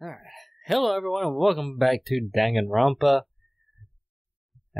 Alright. Hello everyone and welcome back to Danganronpa.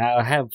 I have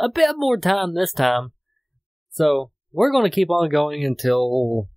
a bit more time this time. So, we're gonna keep on going until...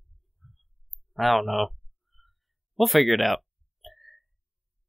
I don't know. We'll figure it out.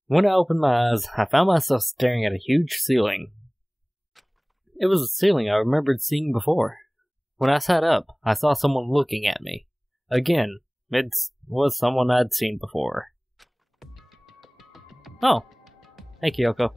When I opened my eyes, I found myself staring at a huge ceiling. It was a ceiling I remembered seeing before. When I sat up, I saw someone looking at me. Again, it was someone I'd seen before. Oh. Hey, Kyoko.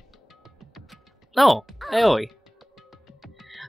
Oh, Aoi.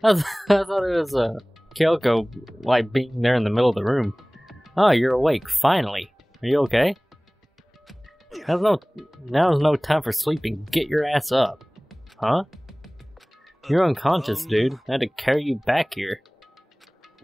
I, th- I thought it was uh, Kyoko, like, being there in the middle of the room. Oh, you're awake, finally. Are you okay? Now's no, now's no time for sleeping. Get your ass up. Huh? You're unconscious, dude. I had to carry you back here.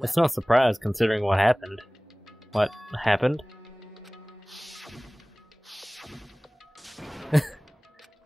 It's no surprise considering what happened. What happened?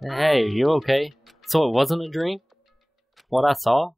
Hey, you okay? So it wasn't a dream? What I saw?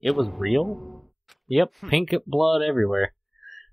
It was real? Yep, hmm. pink blood everywhere.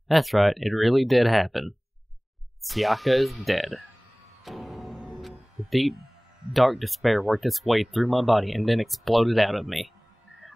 That's right, it really did happen. Sayaka is dead. The Deep, dark despair worked its way through my body and then exploded out of me.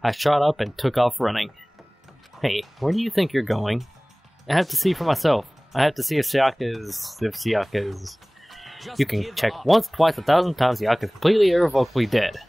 I shot up and took off running. Hey, where do you think you're going? I have to see for myself. I have to see if Sayaka is... if Sayaka is... You can check once, twice, a thousand times Sayaka is completely irrevocably dead.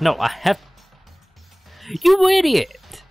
No, I have... You idiot!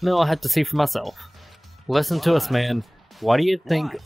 No, I have to see for myself. Listen to us, man. Why do you think...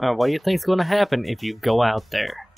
Uh, what do you think's going to happen if you go out there?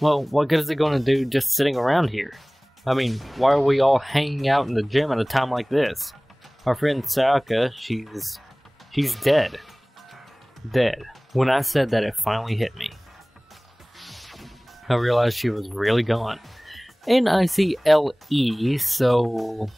Well, what good is it going to do just sitting around here? I mean, why are we all hanging out in the gym at a time like this? Our friend Sayaka, she's... she's dead. Dead. When I said that, it finally hit me. I realized she was really gone. N-I-C-L-E, so...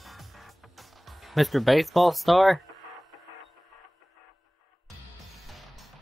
Mr. Baseball Star?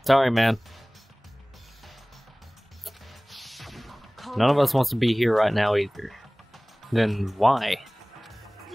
Sorry, man. None of us wants to be here right now either. Then why?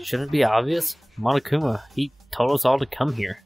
Shouldn't it be obvious? Monokuma, he told us all to come here.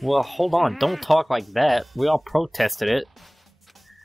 Well, hold on, don't talk like that. We all protested it.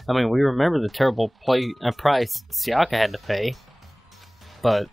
I mean, we remember the terrible play, uh, price Sayaka had to pay. But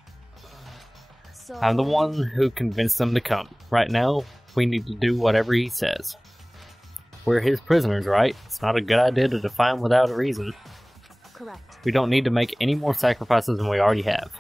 I'm the one who convinced them to come. Right now, we need to do whatever he says. We're his prisoners, right? It's not a good idea to defy him without a reason. Correct. We don't need to make any more sacrifices than we already have.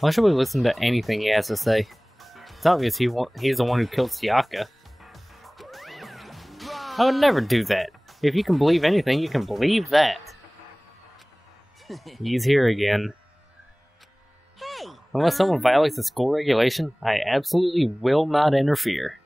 Why should we listen to anything he has to say? It's obvious he he's the one who killed Sayaka. I would never do that. If you can believe anything, you can believe that. He's here again. Unless someone um, violates a school regulation, I absolutely will not interfere.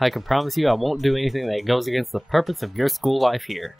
I can promise you I won't do anything that goes against the purpose of your school life here.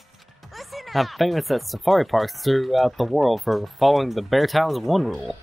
I'm famous at safari parks throughout the world for following the Bear Towns 1 rule.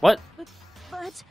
What? But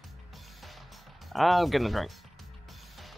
I'm gonna drink.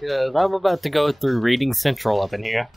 Cause I'm about to go through Reading Central up in here.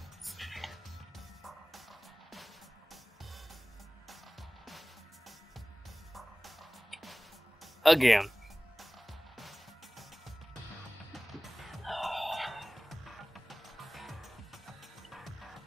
Again.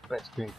Let's drink.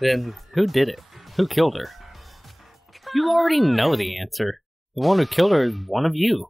Then who did it? Who killed her? You already know the answer. The one who killed her is one of you.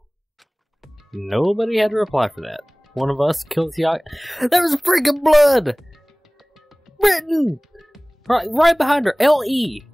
Nobody had to reply for that. One of us killed Sayaka. There was freaking blood! Britain! Right, right behind her, L.E.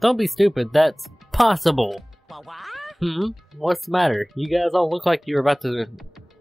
Don't be stupid, that's possible. What? Hmm? What's the matter? You guys all look like you were about to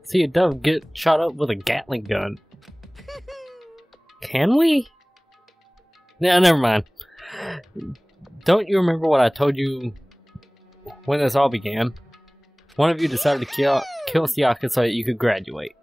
see a dove get shot up with a Gatling gun. Can we? Yeah, never mind. Don't you remember what I told you when this all began? One of you decided to kill, kill Sayaka so that you could graduate.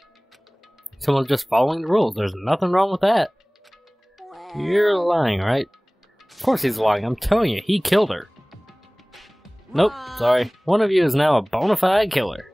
Someone's just following the rules. There's nothing wrong with that. You're lying, right? Of course he's lying. I'm telling you, he killed her. Nope, sorry. One of you is now a bona fide killer.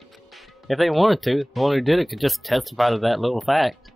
If they wanted to, the one who did it could just testify to that little fact.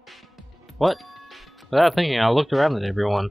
What? Without thinking, I looked around at everyone.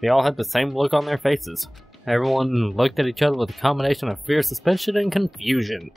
They all had the same look on their faces. Everyone looked at each other with a combination of fear, suspension, and confusion.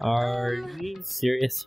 Are uh, you serious?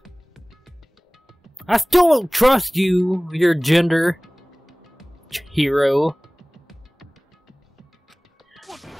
I still don't trust you, your gender hero.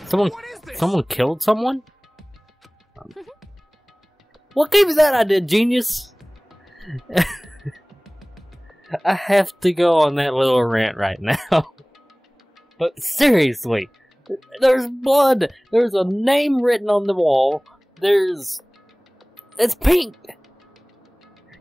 Someone, What is this? someone killed someone. What gave you that idea, genius? I have to go on that little rant right now. but seriously, there's blood. There's a name written on the wall. There's. It's pink.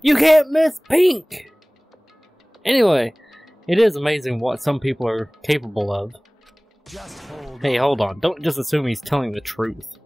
You can't miss pink. Anyway, it is amazing what some people are capable of. Hold Hey, hold on. Don't just assume he's telling the truth.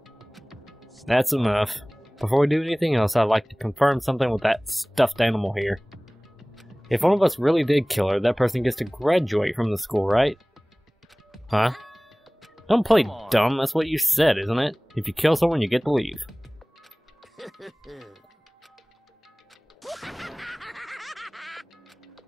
That's enough. Before we do anything else, I'd like to confirm something with that stuffed animal here. If one of us really did kill her, that person gets to graduate from the school, right? Huh? Don't play dumb, that's what you said, isn't it? If you kill someone, you get to leave.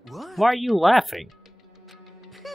What? Why are you laughing?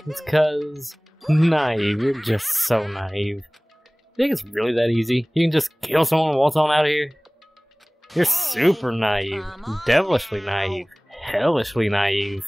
It's cause naive. You're just so naive. You think it's really that easy? You can just kill someone and waltz on out of here? You're super naive. Devilishly naive. Hellishly naive.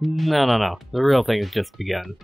No, no, no. The real thing has just begun.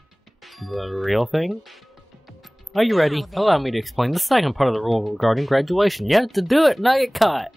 The real thing? Are you ready? Allow me to explain the second part of the rule regarding graduation. You have to do it, not get caught.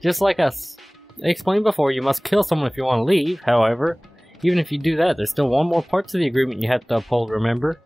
Just like us explained before, you must kill someone if you want to leave. However, even if you do that, there's still one more part to the agreement you have to uphold, remember?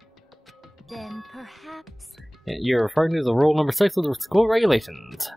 Then perhaps. You're referring to the rule number six of the school regulations.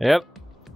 Yep.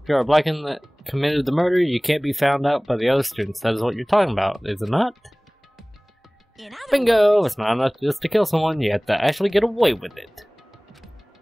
If you're a blacken that committed the murder, you can't be found out by the other students. That is what you're talking about, is it not? In Bingo! It's not enough just to kill someone, you have to actually get away with it.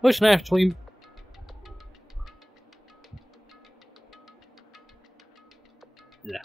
Which naturally. Yeah.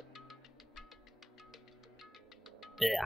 Yeah.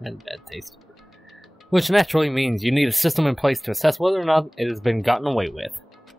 And bad taste. Which naturally means you need a system in place to assess whether or not it has been gotten away with.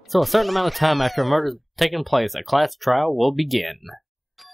So a certain amount of time after a murder has taken place, a class trial will begin.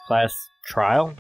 Class trial?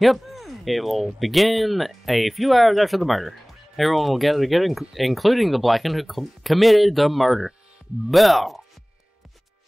Yep, it will begin a few hours after the murder. Everyone will gather together, inc- including the Blacken who com- committed the murder. Bell!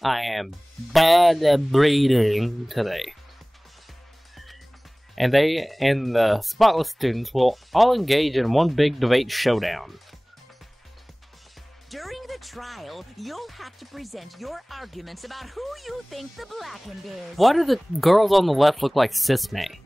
I am bad at breathing today. And they and the spotless students will all engage in one big debate showdown. During the trial, you'll have to present your arguments about who you think the blackened is. Why do the girls on the left look like Sismay?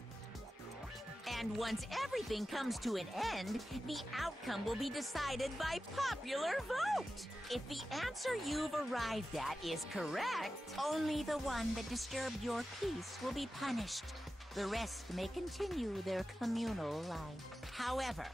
And once everything comes to an end, the outcome will be decided by popular vote. If the answer you've arrived at is correct, only the one that disturbed your peace will be punished. The rest may continue their communal life. However,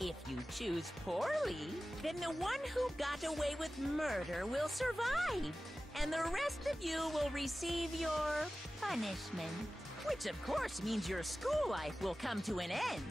if you choose poorly, then the one who got away with murder will survive, and the rest of you will receive your punishment. Which, of course, means your school life will come to an end.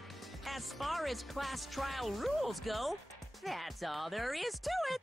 As far as class trial rules go, that's all there is to it.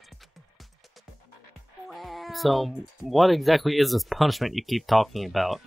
well. So, what exactly is this punishment you keep talking about?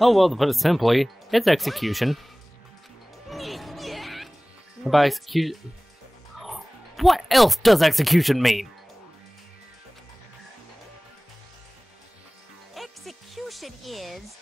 Oh well, to put it simply, it's execution. And By execution. What else does execution mean? Execution is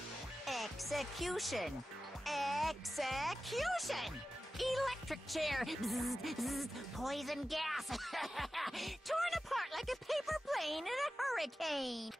execution. Execution! Electric chair! Bzz, bzz, poison gas! Torn apart like a paper plane in a hurricane!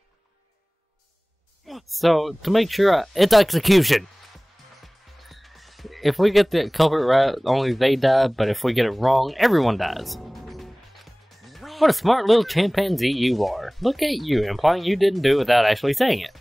So, to make sure, it's execution! If we get the culprit right, only they die, but if we get it wrong, everyone dies. What a smart little chimpanzee you are. Look at you, implying you didn't do it without actually saying it.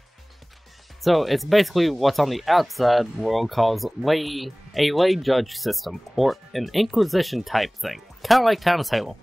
So it's basically what's on the outside world calls lay a lay judge system, or an inquisition type thing, kind of like of Salem,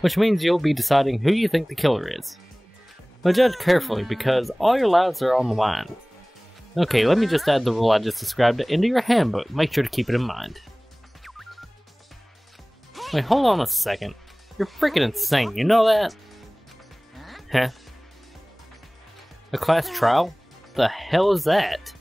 which means you'll be deciding who you think the killer is. But judge carefully because all your lives are on the line. Okay, let me just add the rule I just described into your handbook. Make sure to keep it in mind. Wait, hold on a second. You're freaking insane, you know that? Huh? A class trial? The hell is that?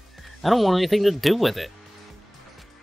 I don't want anything to do with it.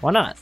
Why not?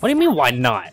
What do you mean, why not?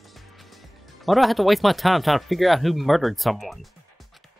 Why do I have to waste my time trying to figure out who murdered someone?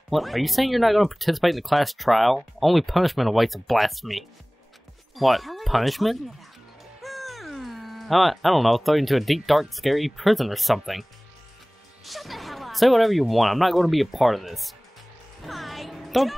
What, are you saying you're not going to participate in the class trial? Only punishment awaits a blasphemy. What, The hell are you punishment? Hmm. I, I don't know, throw you into a deep, dark, scary prison or something. Shut the hell up. Say whatever you want, I'm not going to be a part of this. Don't-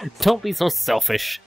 don't believe it! Don't be so selfish.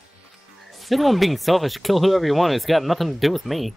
You're the one being selfish, kill whoever you want, it's got nothing to do with me.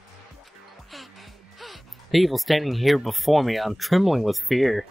The evil standing here before me, I'm trembling with fear.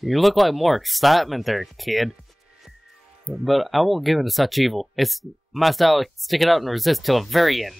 You look like more excitement there, kid. But I won't give in to such evil. It's my style to stick it out and resist till the very end.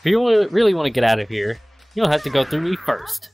If you really- really want to get out of here, you'll have to go through me first.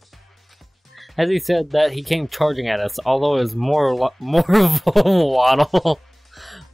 As he said that, he came charging at us, although it was more more of a waddle.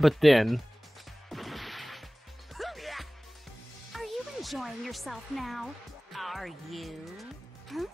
But then, Are you enjoying yourself now? Are you? Huh?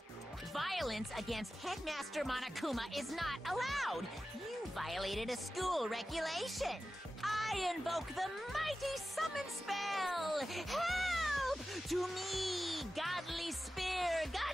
Violence against Headmaster Monokuma is not allowed. You violated a school regulation. I invoke the mighty summon spell. Help! To me, godly spear, Gungnir!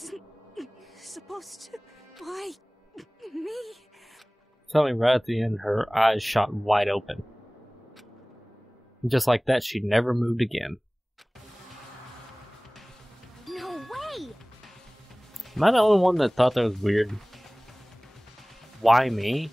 Wasn't supposed to. Why me? tell me right at the end, her eyes shot wide open. And just like that, she never moved again. No way! Am I the only one that thought that was weird? Why me?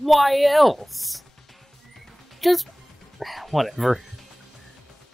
Why else? Just whatever.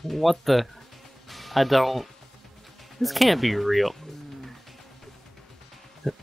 What the? I don't. This can't be real.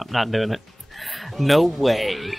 I'm not doing it. No way.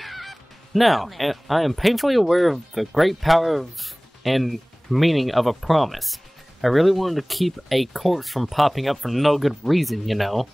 Now, I- I am painfully aware of the great power of and meaning of a promise. I really wanted to keep a corpse from popping up for no good reason, you know.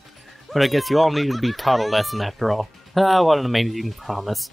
But I guess you all needed to be taught a lesson after all. Ah, what an amazing promise.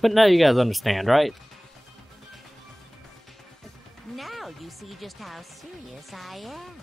But now you guys understand, right? See just how serious I am.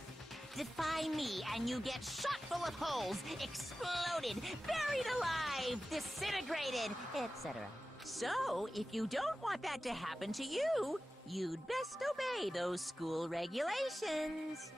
Defy me and you get shot full of holes, exploded, buried alive, disintegrated, etc. So, if you don't want that to happen to you, you'd best obey those school regulations.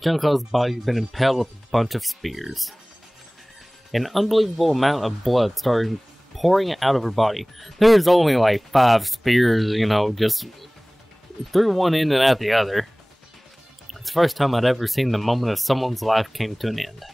Junko's body's been impaled with a bunch of spears. An unbelievable amount of blood started pouring out of her body. There's only like five spears, you know, just through one in and out the other. It's the first time I'd ever seen the moment of someone's life came to an end.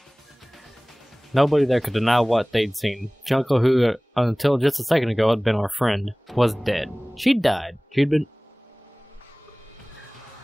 Nobody there could deny what they'd seen. Junko, who uh, until just a second ago had been our friend, was dead. She died. She'd been.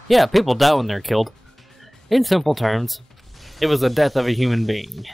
Yeah, people die when they're killed. In simple terms, it was the death of a human being.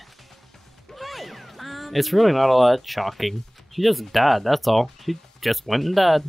It's really not all that shocking. She just died, that's all. She just went and died.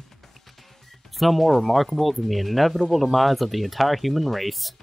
It's no more remarkable than the inevitable demise of the entire human race.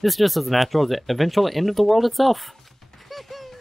It's just as natural as the eventual end of the world itself.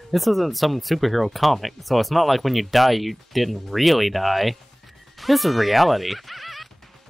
This isn't some superhero comic, so it's not like when you die you didn't really die. This is reality.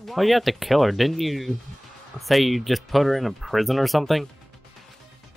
Well, you have to kill her, didn't you say you just put her in a prison or something?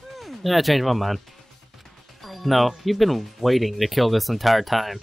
Hmm. Yeah, I changed my mind. No, you've been waiting to kill this entire time.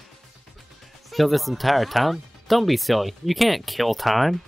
Kill this entire time? Don't be silly. You can't kill time.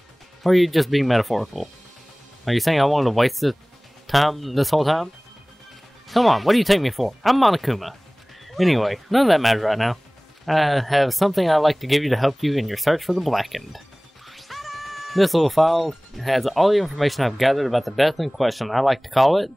Or are you just being metaphorical? Are you saying I wanted to waste the time this whole time? Come on, what do you take me for? I'm Monokuma. Anyway, none of that matters right now. I have something I'd like to give you to help you in your search for the Blackened. This little file has all the information I've gathered about the death in question. I like to call it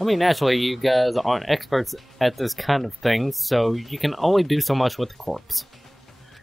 I mean, naturally, you guys aren't experts at this kind of thing, so you can only do so much with the corpse.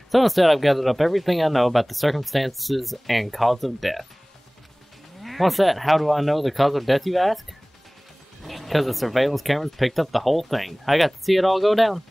So instead, I've gathered up everything I know about the circumstances and cause of death. What's that? How do I know the cause of death, you ask? Because the surveillance cameras picked up the whole thing. I got to see it all go down.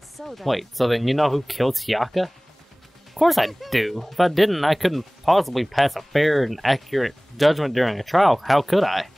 So then, Wait, so then you know who killed Sayaka? Of course I do. If I didn't, I couldn't possibly pass a fair and accurate judgment during a trial. How could I?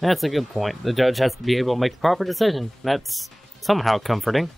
That's a good point. The judge has to be able to make the proper decision. That's somehow comforting.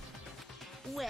Well,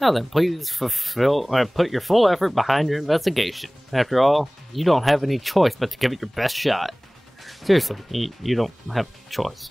Now then, please fulfill or put your full effort behind your investigation. After all, you don't have any choice but to give it your best shot. Seriously, you, you don't have a choice.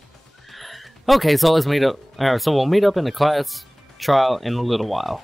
Okay, so let's meet up. Alright, so we'll meet up in the class trial in a little while.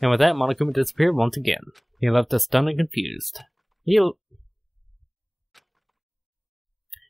And with that, Monokuma disappeared once again. He left us stunned and confused. He,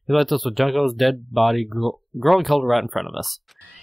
he left us with Junko's dead body gr growing cold right in front of us.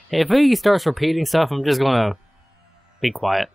Hey, If he starts repeating stuff, I'm just gonna be quiet.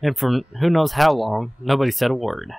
And for who knows how long, nobody said a word.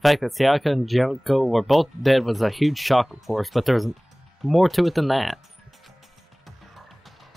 The fact that Sayaka and Junko were both dead was a huge shock, of course, but there was more to it than that.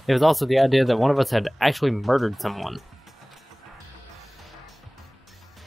It was also the idea that one of us had actually murdered someone.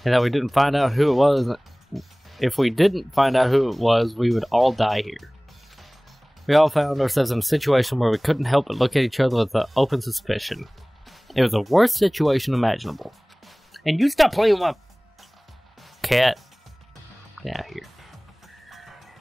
And that we didn't find out who it was. If we didn't find out who it was, we would all die here. We all found ourselves in a situation where we couldn't help but look at each other with uh, open suspicion. It was the worst situation imaginable. And you stop playing with my cat. Get out here.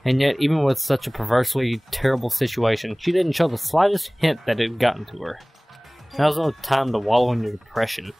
And yet, even with such a perversely terrible situation, she didn't show the slightest hint that it had gotten to her. Now's no time to wallow in your depression.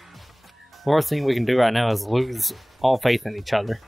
The worst thing we can do right now is lose all faith in each other.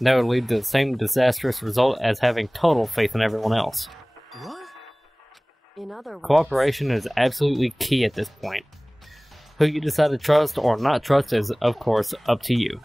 That would lead to the same disastrous result as having total faith in everyone else. What? In other words, Cooperation is absolutely key at this point. Who you decide to trust or not trust is, of course, up to you.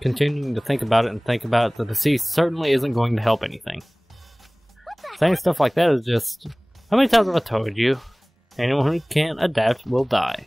Continuing to think about it and think about the deceased certainly isn't going to help anything. Saying stuff like that is just. How many times have I told you? Anyone who can't adapt will die.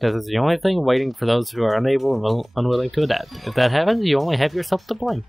That is the only thing waiting for those who are unable and will- unwilling to adapt. If that happens, you only have yourself to blame.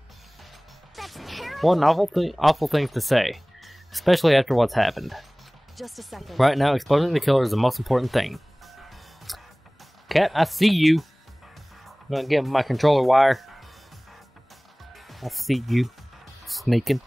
That's. What an awful, th- awful thing to say, especially after what's happened. Just a second. Right now, exposing the killer is the most important thing. Cat, I see you. I'm gonna get my controller wire. I see you sneaking.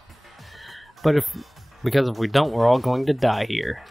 But if, because if we don't, we're all going to die here.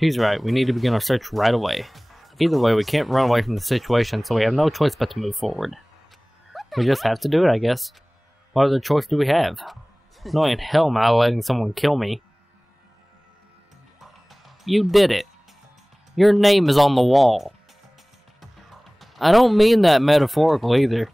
She's right, we need to begin our search right away. Either way, we can't run away from the situation, so we have no choice but to move forward. We just have to do it, I guess. What other choice do we have? No in hell am I letting someone kill me. You did it. Your name is on the wall. I don't mean that metaphorical either.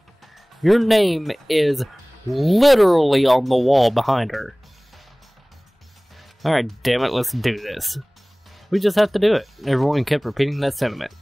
Your name is literally on the wall behind her. Alright, damn it, let's do this. We just have to do it. Everyone kept repeating that sentiment.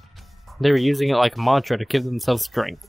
They were using it like a mantra to give themselves strength.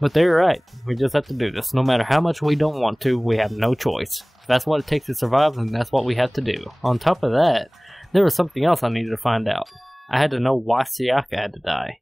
But they were right. We just have to do this. No matter how much we don't want to, we have no choice. That's what it takes to survive, then that's what we have to do. On top of that, there was something else I needed to find out. I had to know why Sayaka had to die.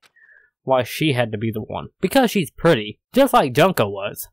Why she had to be the one. Because she's pretty, just like Junko was.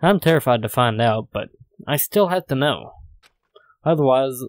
I'm terrified to find out, but I still have to know. Otherwise,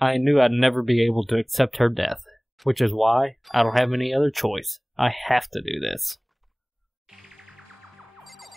I knew I'd never be able to accept her death. Which is why I don't have any other choice. I have to do this.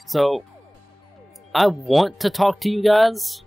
So, I want to talk to you guys.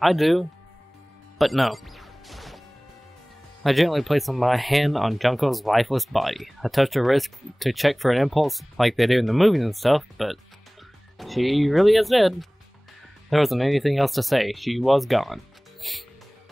I do. But no. I gently placed my hand on Junko's lifeless body. I touched her wrist to check for an impulse, like they do in the movies and stuff, but she really is dead. There wasn't anything else to say. She was gone.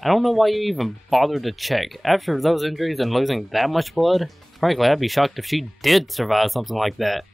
I don't know why you even bothered to check. After those injuries and losing that much blood, frankly, I'd be shocked if she did survive something like that.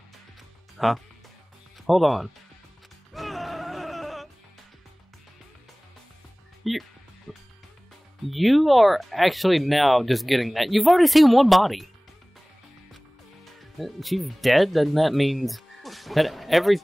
Huh? Hold on. You, you are actually now just getting that. You've already seen one body. She's dead. Then that means that every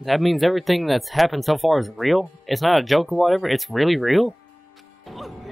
that means everything that's happened so far is real. It's not a joke or whatever. It's really real.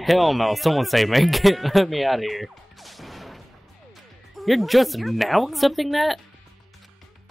Hell no! Someone save me. Get let me out of here. You're just now accepting that?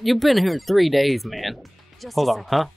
You've been here three days, man. Hold on, huh?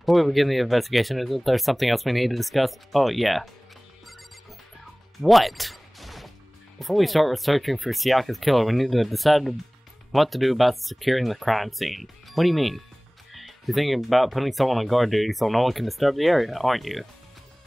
Before we begin the investigation, is there something else we need to discuss? Oh, yeah. What? Before we start researching for Sayaka's killer, we need to decide what to do about securing the crime scene. What do you mean? You're thinking about putting someone on guard duty so no one can disturb the area, aren't you?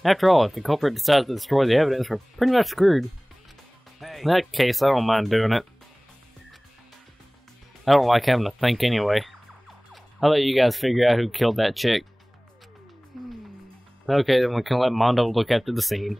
After all, if the culprit decides to destroy the evidence, we're pretty much screwed. In that case, I don't mind doing it. I don't like having to think anyway. I'll let you guys figure out who killed that chick. Hmm. Okay, then we can let Mondo look after the scene.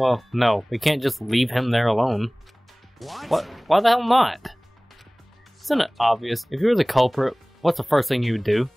Well, no, we can't just leave him there alone. What? What? Why the hell not? Isn't it obvious? If you're the culprit, what's the first thing you would do?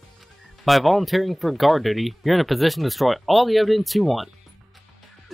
By volunteering for guard duty, you're in a position to destroy all the evidence you want.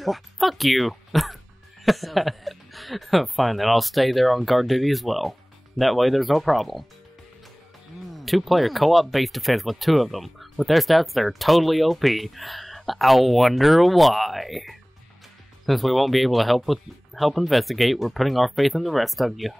Well, fuck you. So then, Fine, then I'll stay there on guard duty as well. That way, there's no problem. Two player hmm. co op base defense with two of them. With their stats, they're totally OP. I wonder why. Since we won't be able to help with help investigate, we're putting our faith in the rest of you.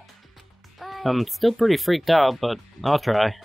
I'm still pretty freaked out, but I'll try.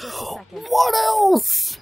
Just a second. What else?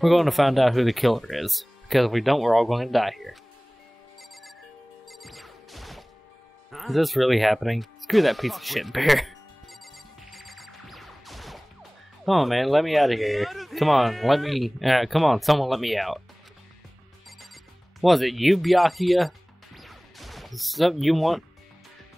We're going to find out who the killer is. Because if we don't, we're all going to die here. Is this really happening? Screw that piece of shit bear. Come on, man, let me out of here. Come on, let me. Uh, come on, someone let me out. Was it you, Byakuya? Something you want?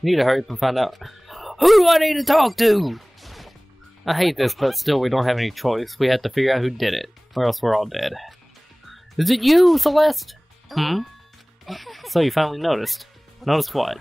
Need to hurry up and find out. Who do I need to talk to? I hate this, but still, we don't have any choice. We have to figure out who did it, or else we're all dead. Is it you, Celeste? Hmm? So you finally noticed. Noticed what?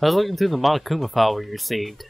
I was looking through the Monokuma file we received,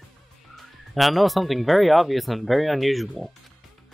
and I noticed something very obvious and very unusual.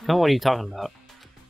Tell me what are you talking about?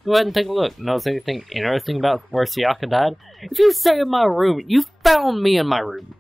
Go ahead and take a look. Notice anything interesting about where Sayaka died? If you stay in my room, you found me in my room.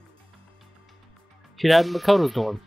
She died in Makoto's dorm.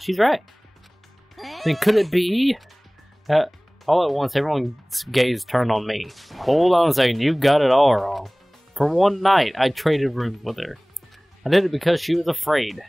She's right. Then could it be? Uh, all at once, everyone's gaze turned on me. Hold on a second, you got it all wrong. For one night, I traded rooms with her. I did it because she was afraid.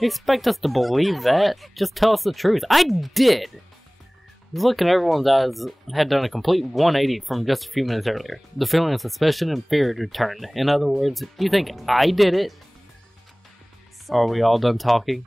You expect us to believe that? Just tell us the truth. I did! Look in everyone's eyes had done a complete 180 from just a few minutes earlier. The feeling of suspicion and fear had returned. In other words, you think I did it? Are we all done talking?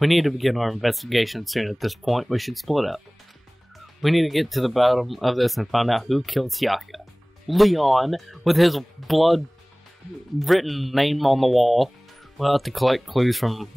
We need to begin our investigation soon at this point. We should split up. We need to get to the bottom of this and find out who killed Sayaka. Leon, with his blood written name on the wall, we'll have to collect clues from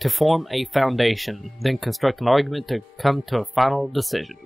to form a foundation, then construct an argument to come to a final decision.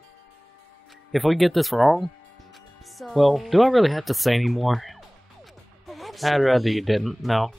If we get this wrong, So well, do I really have to say any more? I'd rather you didn't, no.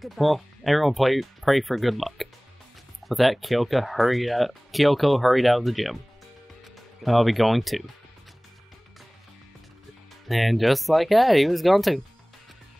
Goodbye. Well, everyone play, pray for good luck. With that, Kyoko hurried out. Kyoko hurried out of the gym. I'll be going too. And just like that, he was gone too.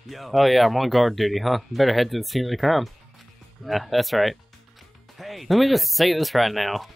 Yo. Oh yeah, I'm on guard duty, huh? Better head to the scene of the crime. Yeah, that's right. Let me just say this right now.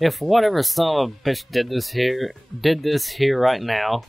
If whatever son of a bitch did this here, did this here right now,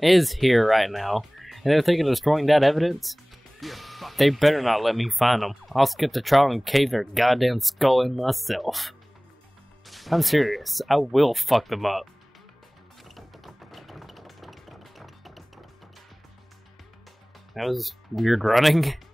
is here right now, and they're thinking of destroying that evidence, it. You fuck- they better not let me find them. I'll skip the trial and cave their goddamn skull in myself. I'm serious. I will fuck them up. That was weird running.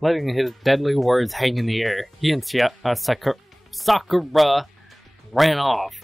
Letting his deadly words hang in the air. He and Sia- uh, Sakura, Sakura ran off.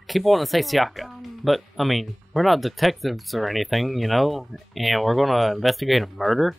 I keep wanting to say Sayaka. um, But, I mean, we're not detectives or anything, you know? And we're gonna investigate a murder?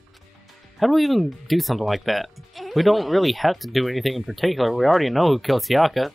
How do we even do something like that? We don't really have to do anything in particular. We already know who killed Sayaka.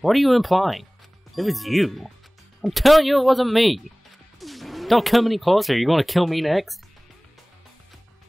What are you implying? It was you. I'm telling you it wasn't me. Don't come any closer. You're gonna kill me next?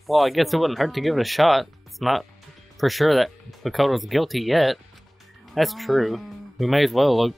Well, I guess it wouldn't hurt to give it a shot. It's not for sure that Makoto's guilty yet. That's true. um, We may as well look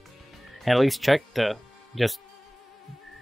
at least check to just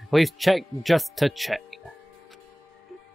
at least check just to check.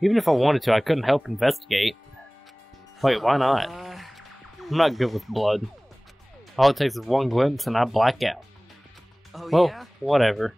Even if I wanted to, I couldn't help investigate. Wait, why not? I'm not good with blood. All it takes is one glimpse and I black out. oh Well, yeah? whatever.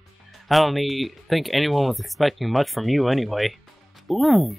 I don't need, think anyone was expecting much from you anyway. Ooh!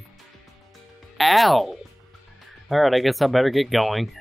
Ow! Alright, I guess I better get going.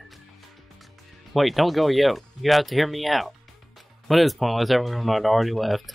Wait, don't go yet. You have to hear me out. But it is pointless, everyone had already left.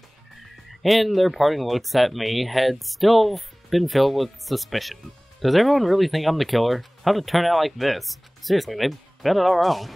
And their parting looks at me had still been filled with suspicion. Does everyone really think I'm the killer? How did it turn out like this? Seriously, they got it all wrong.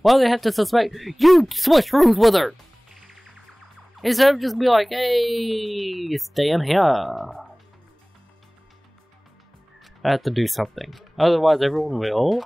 Why do they have to suspect you switched rooms with her? Instead of just be like, hey, stay in here. I have to do something. Otherwise, everyone will.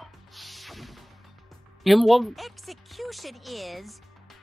And what? Execution is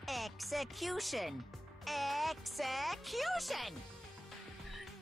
execution. Execution.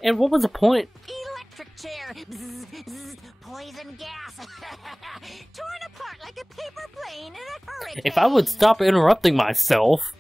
And what was the point? Electric chair. Bzz, bzz, poison gas. Torn apart like a paper plane in a hurricane. If I would stop interrupting myself.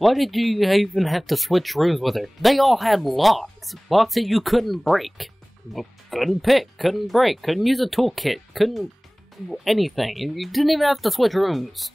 Why did you even have to switch rooms with her? They all had locks. Locks that you couldn't break. Couldn't pick, couldn't break, couldn't use a toolkit, couldn't anything. You didn't even have to switch rooms.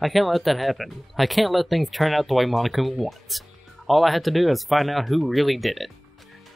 I can't let that happen. I can't let things turn out the way Monokuma wants. All I had to do is find out who really did it.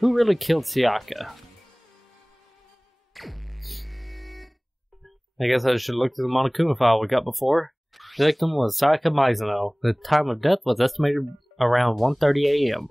Who really killed Sayaka? I guess I should look through the Monokuma file we got before. The victim was Sayaka. The time of death was estimated around 1.30 a.m.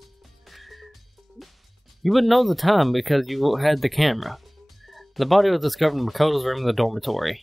You wouldn't know the time because you had the camera. The body was discovered in Makoto's room in the dormitory.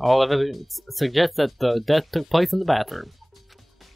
All evidence suggests that the death took place in the bathroom.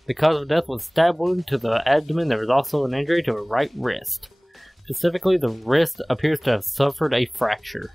The cause of death was stab wound to the abdomen. There was also an injury to her right wrist. Specifically, the wrist appears to have suffered a fracture.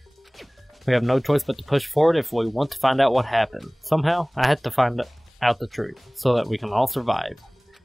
We have no choice but to push forward if we want to find out what happened. Somehow, I had to find out the truth so that we can all survive.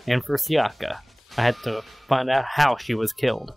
And for Sayaka, I had to find out how she was killed.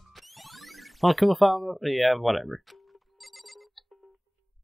Monokuma file? Yeah, whatever.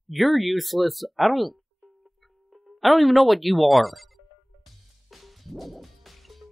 You're useless. I don't. I don't even know what you are.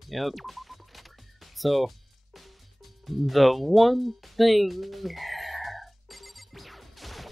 Yep. So, the one thing.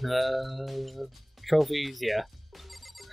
Uh, trophies, yeah.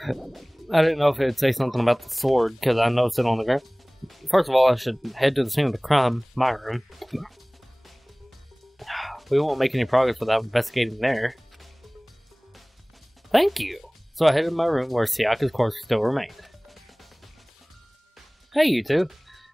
I didn't know if it'd say something about the sword because I noticed it on the ground. First of all, I should head to the scene of the crime, my room. We won't make any progress without investigating there. Thank you! So I headed to my room where Sayaka's corpse still remained. Hey, you two.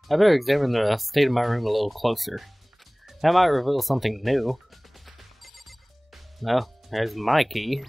I better examine the state of my room a little closer. That might reveal something new. Well, there's my key.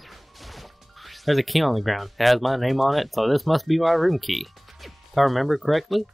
There's a key on the ground. It has my name on it, so this must be my room key. If I remember correctly.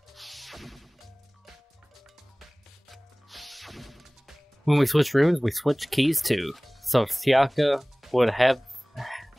When we switch rooms, we switch keys too. So Sayaka would have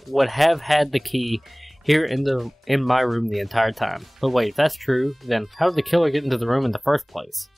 would have had the key here in the in my room the entire time. But wait, if that's true, then how did the killer get into the room in the first place?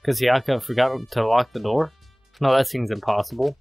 Because Sayaka forgot to lock the door? No, that seems impossible.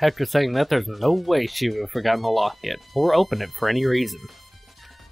After saying that, there's no way she would have forgotten to lock it, or open it for any reason.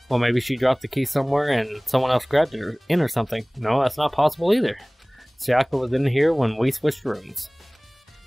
Well, maybe she dropped the key somewhere and someone else grabbed it in or something. No, that's not possible either. Sayaka was in here when we switched rooms.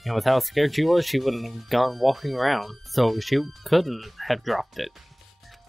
And with how scared she was, she wouldn't have gone walking around, so she couldn't have dropped it.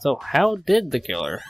So how did the killer?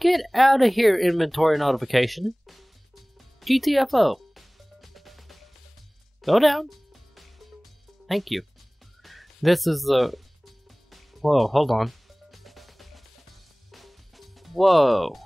Get out of here, inventory notification. GTFO. Go down. Thank you. This is the. Whoa, hold on. Whoa.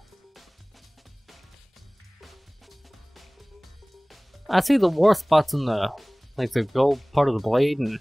I see the war spots in the like the gold part of the blade and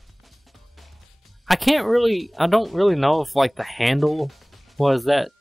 I can't really I don't really know if like the handle was that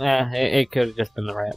Eh, it, it could have just been the wrap.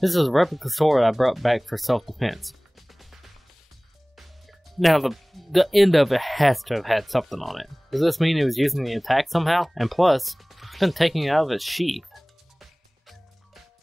This is a replica sword I brought back for self-defense. Now, the the end of it has to have had something on it. Does this mean it was using the attack somehow? And plus, it's been taking it out of its sheath.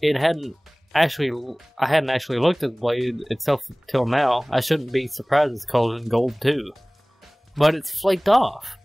It hadn't actually, I hadn't actually looked at the blade itself till now. I shouldn't be surprised it's colored in gold too. But it's flaked off.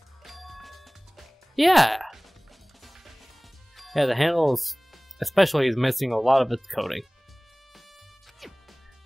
Yeah. Yeah, the handle is, especially is missing a lot of its coating.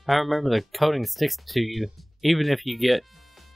I remember the coating sticks to you even if you get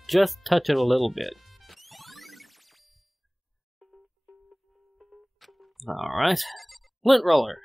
just touch it a little bit. Alright. Lint roller.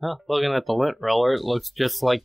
Huh, looking at the lint roller, it looks just like.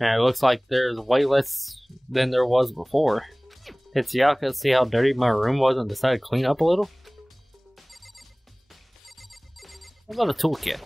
Yeah, it looks like there's way less than there was before. Did Sayaka see how dirty my room was and decided to clean up a little? What about a toolkit?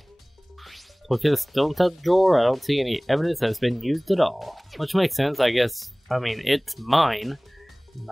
Toolkit is still inside the drawer. I don't see any evidence that it's been used at all. Which makes sense, I guess. I mean, it's mine.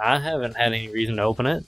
I haven't had any reason to open it.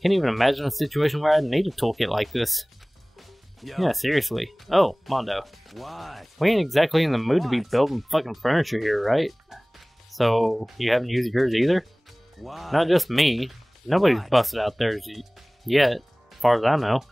Can't even imagine a situation where I'd need a toolkit like this. Yo. Yeah, seriously. Oh, Mondo. What? We ain't exactly in the mood to be building fucking furniture here, right? So, you haven't used yours either? What? Not just me. Nobody's What? busted out theirs yet, as far as I know.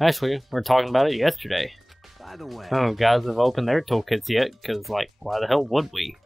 Actually, we were talking about it yesterday. By the way, oh, guys have opened their toolkits yet, because, like, why the hell would we?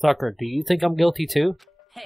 Sucker, do you think I'm guilty too?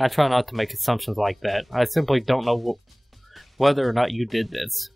I try not to make assumptions like that. I simply don't know wh- whether or not you did this.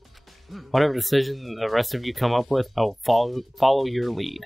Hmm. Whatever decision the rest of you come up with, I will follow follow your lead.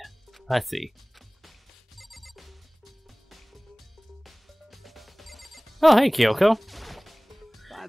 I see. Oh, hey, Kyoko.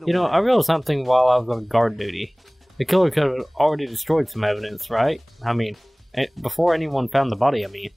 You know, I realized something while I was on guard duty. The killer could have already destroyed some evidence, right? I mean, eh, before anyone found the body, I mean.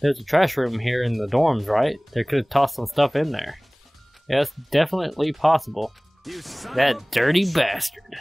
There's a trash room here in the dorms, right? They could have tossed some stuff in there. Yeah, it's definitely possible. That dirty bastard.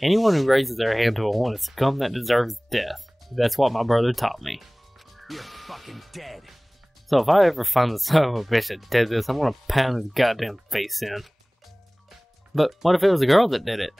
Anyone who raises their hand to a woman is scum that deserves death. That's what my brother taught me. You're fucking dead. So if I ever find the son of a bitch that did this, I'm gonna pound his goddamn face in. But what if it was a girl that did it?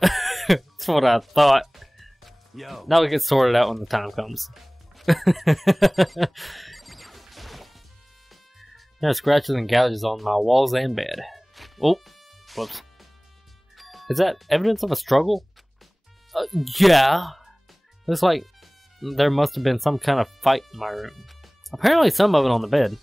That's what I thought. Yo. That'll get sorted out when the time comes. now scratches and gouges on my walls and bed. Oh, whoops. Is that evidence of a struggle? Uh, yeah. Looks like there must have been some kind of fight in my room. Apparently, some of it on the bed.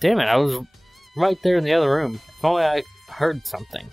Damn it, I was right there in the other room. If only I heard something.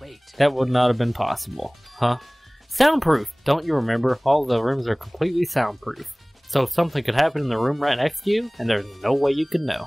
Wait. That would not have been possible, huh? Soundproof! Don't you remember? All the rooms are completely soundproof. So something could happen in the room right next to you, and there's no way you could know.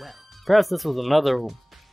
Well, Perhaps this was another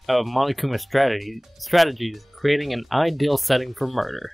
of Monokuma's strategy, strategies, creating an ideal setting for murder.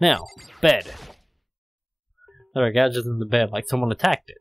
Now, bed. There are gadgets in the bed, like someone attacked it.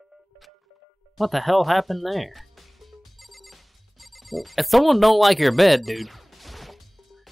What the hell happened there? If someone don't like your bed, dude.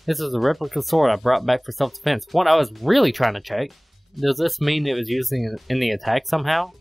This is a replica sword I brought back for self-defense. What I was really trying to check. Does this mean it was used in, in the attack somehow?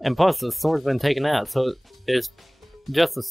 And plus, the sword's been taken out, so it's just a,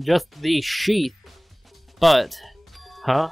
just the sheath. But, huh?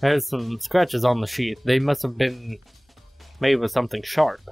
There's some scratches on the sheath. They must have been made with something sharp.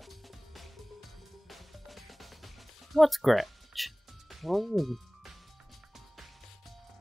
What scratch? Oh.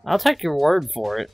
I'll take your word for it.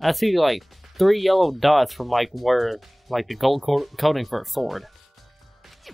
I see like three yellow dots from like where like the gold co- coating for a sword.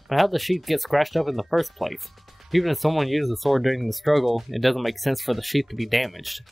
But how'd the sheath get scratched up in the first place? Even if someone used the sword during the struggle, it doesn't make sense for the sheath to be damaged.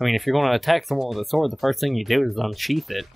I mean, if you're going to attack someone with a sword, the first thing you do is unsheath it.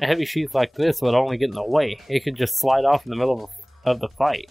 A heavy sheath like this would only get in the way. It could just slide off in the middle of, the fight.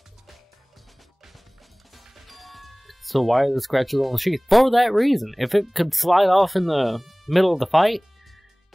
So why are the scratches on the sheath? For that reason. If it could slide off in the middle of the fight,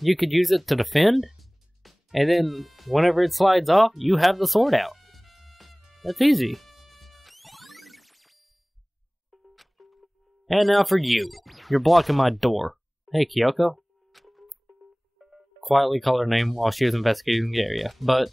you could use it to defend, and then whenever it slides off, you have the sword out. That's easy. And now for you. You're blocking my door. Hey, Kyoko. Quietly called her name while she was investigating the area, but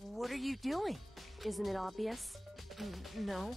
What are you doing? Isn't it obvious? N- no,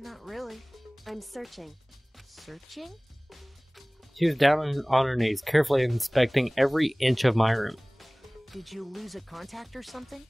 not really. I'm searching. Searching? she was down on- on her knees, carefully inspecting every inch of my room. Did you lose a contact or something?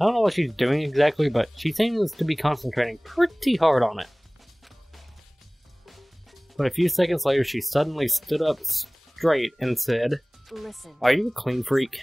I don't know what she's doing exactly, but she seems to be concentrating pretty hard on it. But a few seconds later, she suddenly stood up straight and said, Listen. Are you a clean freak?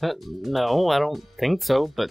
Uh, no, I don't think so, but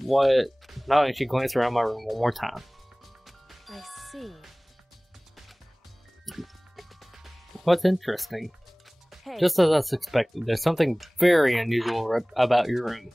what? Not only she glanced around my room one more time. I see. What's interesting, Hey. just as I suspected, there's something very unusual about your room.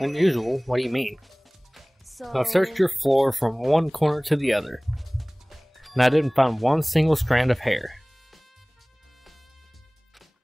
Unusual? What do you mean? so. I've searched your floor from one corner to the other, and I didn't find one single strand of hair.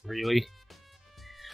Really?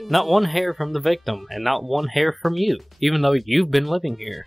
Not one hair from the victim, and not one hair from you, even though you've been living here.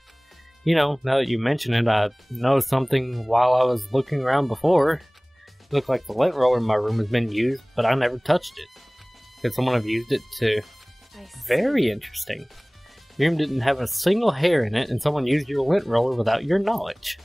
You know, now that you mention it, I noticed something while I was looking around before. It looked like the lint roller in my room has been used, but I never touched it. Could someone have used it to Very interesting. Your room didn't have a single hair in it, and someone used your lint roller without your knowledge.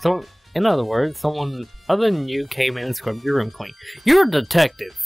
So, in other words, someone other than you came in and scrubbed your room clean. You're a detective!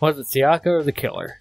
Was it Sayaka or the killer?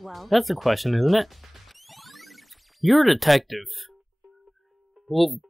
Well, That's the question, isn't it? You're a detective. Well,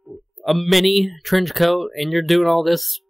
a mini trench coat, and you're doing all this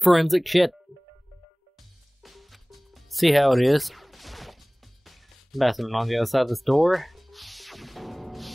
forensic shit. See how it is. Bathroom on the other side of this door.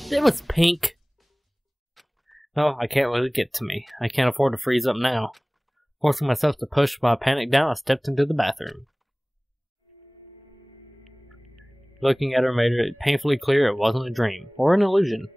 It was pink. No, I can't let it get to me. I can't afford to freeze up now. Forcing myself to push my panic down, I stepped into the bathroom. Looking at her made it painfully clear it wasn't a dream or an illusion.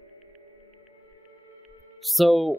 So,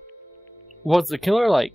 was the killer like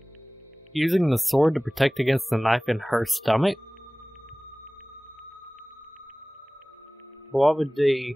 using the sword to protect against the knife in her stomach? Why would they?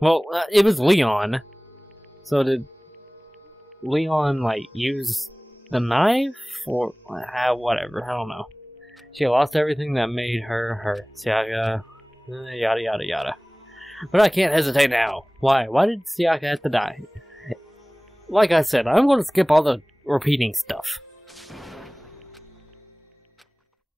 Well, uh, it was Leon. So did Leon like use the knife or uh, whatever? I don't know. She lost everything that made her her. Sayaka, uh, yada yada yada. But I can't hesitate now. Why? Why did Sayaka have to die? Like I said, I'm going to skip all the repeating stuff.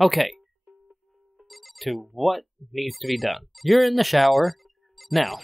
Okay. To what needs to be done. You're in the shower. Now,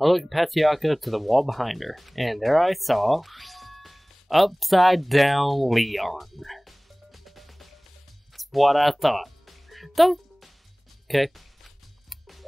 I looked at Sayaka to the wall behind her, and there I saw Upside Down Leon. That's what I thought. Don't. Okay.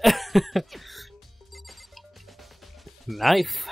Knife.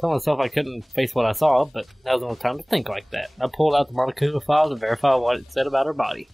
Tell myself I couldn't face what I saw, but that was no time to think like that. I pulled out the Monokuma file to verify what it said about her body.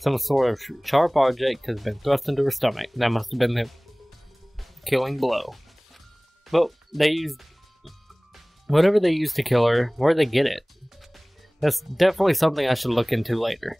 Some sort of sharp object has been thrust into her stomach. That must have been the killing blow. But they used whatever they used to kill her. Where'd they get it? That's definitely something I should look into later.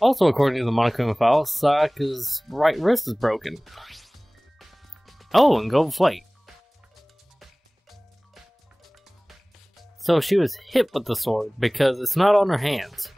Also, according to the Monokuma file, Sayaka's right wrist is broken. Oh, and gold flake. So she was hit with the sword because it's not on her hands.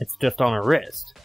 It's just on her wrist.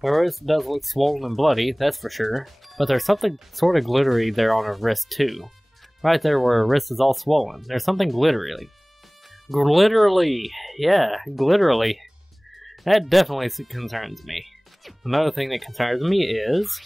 Her wrist does look swollen and bloody, that's for sure, but there's something sort of glittery there on her wrist too. Right there where her wrist is all swollen. There's something glittery. Glitterly! Yeah, glitterly. That definitely concerns me. Another thing that concerns me is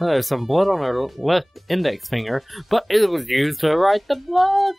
uh, there's some blood on her left index finger, but it was used to write the blood.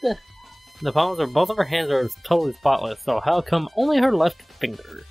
The palms of both of her hands are totally spotless, so how come only her left finger?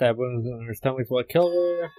Stab wounds in her stomach is what killed her.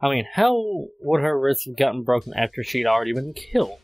I mean, how would her wrist have gotten broken after she'd already been killed?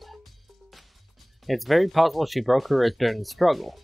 It's very possible she broke her wrist during the struggle.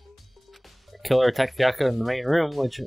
The killer attacked Yaka in the main room, which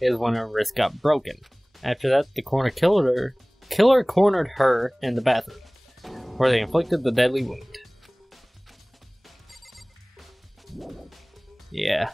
is when her wrist got broken. After that, the corner killed her. Killer cornered her in the bathroom, where they inflicted the deadly wound. Yeah,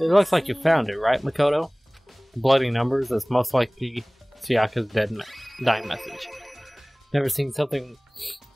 it looks like you found it, right, Makoto? Bloody numbers. That's most likely Sayaka's dead dying message. Never seen something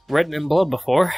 written in blood before.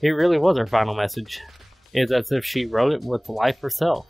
It really was her final message. It's as if she wrote it with life herself.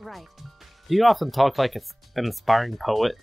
right. Do you often talk like it's an inspiring poet?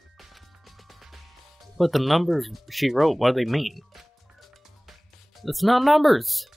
But the numbers she wrote, what do they mean? It's not numbers!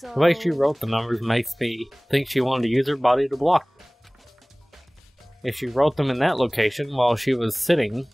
So The way she wrote the numbers makes me think she wanted to use her body to block them. If she wrote them in that location while she was sitting,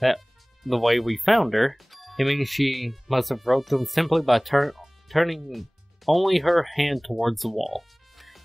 that the way we found her, it means she must have wrote them simply by tur- turning only her hand towards the wall.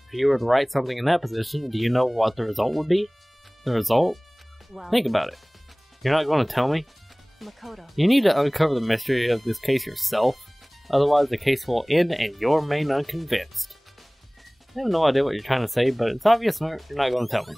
If you were to write something in that position, do you know what the result would be? The result? well, Think about it. You're not going to tell me? Makoto. You need to uncover the mystery of this case yourself, otherwise the case will end and you'll remain unconvinced. I have no idea what you're trying to say, but it's obvious you're not going to tell me.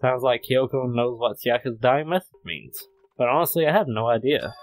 Sounds like Kyoko knows what Sayaka's dying message means, but honestly I have no idea.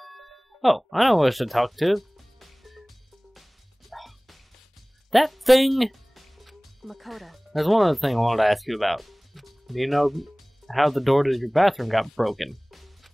Oh, I know who I should talk to. That thing! Makoto. There's one other thing I wanted to ask you about. Do you know how the door to your bathroom got broken?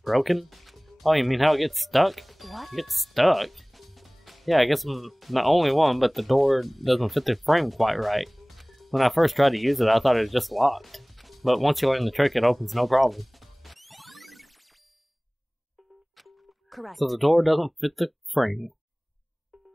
Broken? Oh, you mean how it gets stuck? What? It gets stuck. Yeah, I guess I'm the only one, but the door doesn't fit the frame quite right. When I first tried to use it, I thought it was just locked. But once you learn the trick, it opens no problem. Correct. So the door doesn't fit the frame.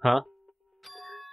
Huh?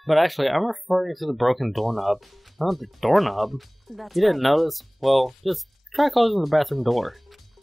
But actually, I'm referring to the broken doorknob. Not the doorknob. That's You didn't right. notice? Well, just try closing the bathroom door.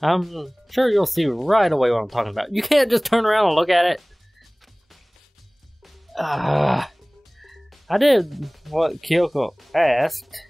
I'm sure you'll see right away what I'm talking about. You can't just turn around and look at it. Ah, I did what Kyoko asked.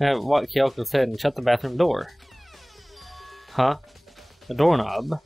and what Kyoko said and shut the bathroom door. Huh? The doorknob.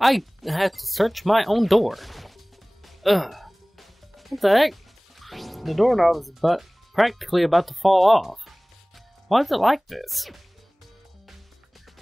I had to search my own door. Ugh. What the heck? The doorknob is but practically about to fall off. Why is it like this?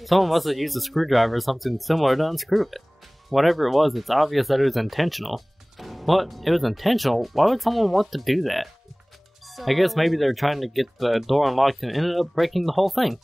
Someone must have used a screwdriver or something similar to unscrew it. Whatever it was, it's obvious that it was intentional. What? It was intentional? Why would someone want to do that? I guess maybe they're trying to get the door unlocked and ended up breaking the whole thing.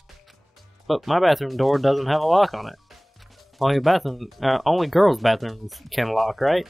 But my bathroom door doesn't have a lock on it. Only bathroom, uh, only girls' bathrooms can lock, right?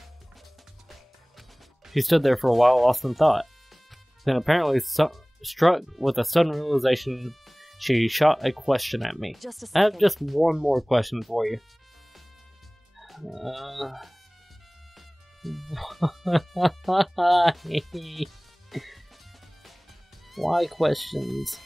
She stood there for a while, lost in thought. Then, apparently, su- struck with a sudden realization, she shot a question at me. I have just one more question for you. Uh... Why questions?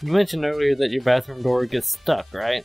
You mentioned earlier that your bathroom door gets stuck, right?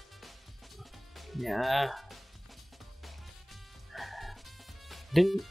Yeah. Didn't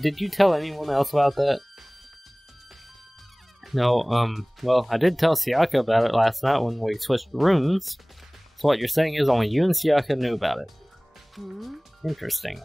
did you tell anyone else about that? No, um, well, I did tell Sayaka about it last night when we switched rooms. So what you're saying is only you and Sayaka knew about it. Hmm? Interesting.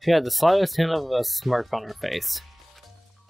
She had the slightest hint of a smirk on her face.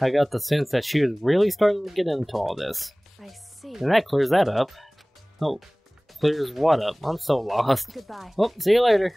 I got the sense that she was really starting to get into all this. I see. And that clears that up. Oh, clears what up? I'm so lost. Goodbye. Well, see you later.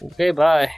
Okay, bye.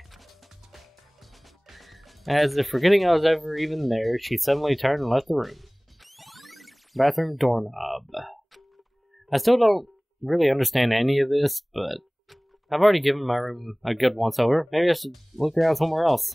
As if forgetting I was ever even there, she suddenly turned and left the room. Bathroom doorknob. I still don't really understand any of this, but I've already given my room a good once over. Maybe I should look around somewhere else.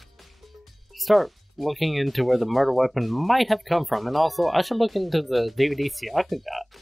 Start looking into where the murder weapon might have come from, and also I should look into the DVD Sayaka got.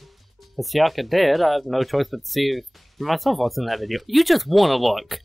With Sayaka did, I have no choice but to see for myself what's in that video. You just want to look!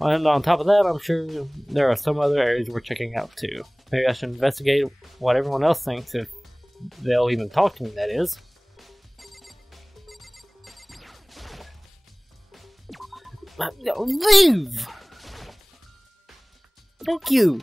And on top of that, I'm sure there are some other areas we're checking out too. Maybe I should investigate what everyone else thinks if they'll even talk to me, that is. Leave! Thank you!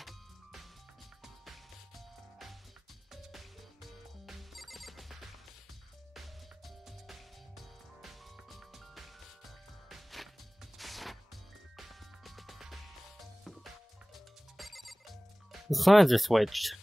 The signs are switched.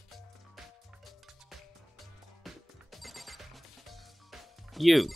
You.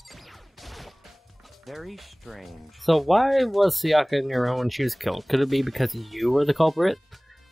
Very strange. So why was Sayaka in your room when she was killed? Could it be because you were the culprit?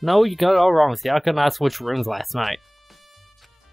No, you got it all wrong. Sayaka and I switched rooms last night.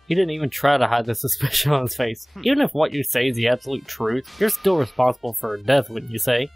He didn't even try to hide the suspicion on his face. Hmm. Even if what you say is the absolute truth, you're still responsible for her death, wouldn't you say?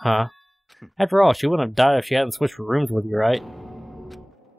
Huh? Hmm. After all, she wouldn't have died if she hadn't switched rooms with you, right?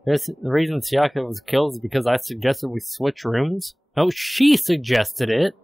This, the reason Sayaka was killed is because I suggested we switch rooms? No, she suggested it!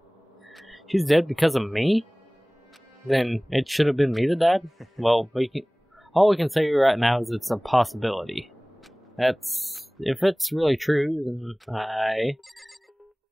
She's dead because of me? Then it should have been me that died? Well, we can, all we can say right now is it's a possibility. That's, if it's really true, then I...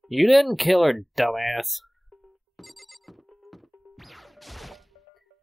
You didn't kill her, dumbass.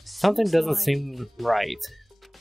Something doesn't seem right.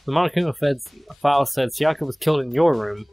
The Monokuma Fed's file said Sayaka was killed in your room,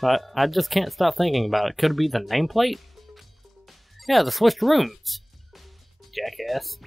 but I just can't stop thinking about it. Could it be the nameplate? Yeah, the switched rooms. Jackass.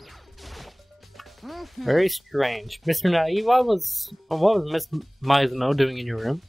Very strange. Mr. Naegi, what was what was Miss Maizono doing in your room?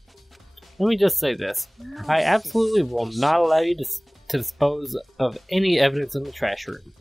Let me just say this. I absolutely will not allow you to, to dispose of any evidence in the trash room.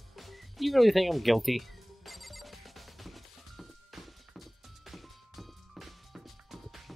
You really think I'm guilty?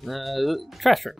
Uh, trash room.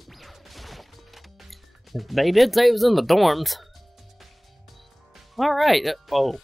They did say it was in the dorms. Alright, uh, oh.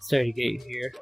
Study gate here.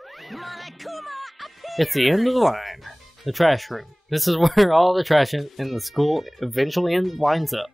It's the end of the line. The trash room. This is where all the trash in, in the school eventually end, winds up.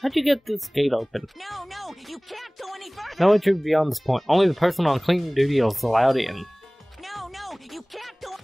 How'd you get this gate open? No, no, you can't go any further. No entry beyond this point. Only the person on cleaning duty is allowed in. No, no, you can't go.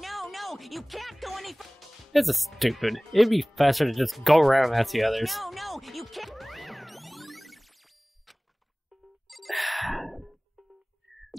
No, no, you can't go any further. This is stupid. It'd be faster to just go around and ask the others. No, no, you can't.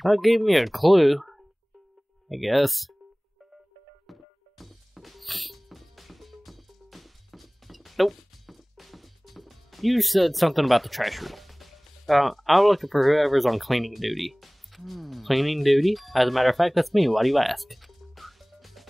That gave me a clue. I guess. Nope. You said something about the trash room. Uh, I'm looking for whoever's on cleaning duty. Cleaning duty? As a matter of fact, that's me. Why do you ask?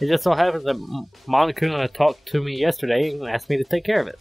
It just so happens that Monokuma talked to me yesterday and asked me to take care of it.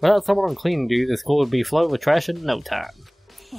Without someone on cleaning duty, the school would be flooded with trash in no time.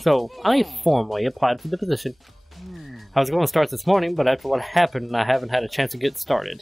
So, I formally applied for the position. Hmm. I was going to start this morning, but after what happened, I haven't had a chance to get started.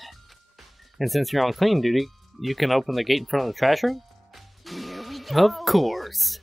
And since you're on cleaning duty, you can open the gate in front of the trash room? Here we go. Of course.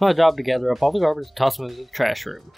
My job to gather up all the garbage and toss them into the trash room.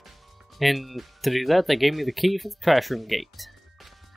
And to do that, they gave me the key for the trash room gate.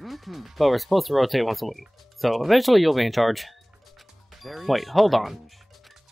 Mm-hmm. But we're supposed to rotate once a week. So eventually you'll be in charge. Very Wait, hold on.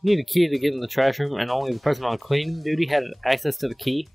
You need a key to get in the trash room, and only the person on cleaning duty had access to the key?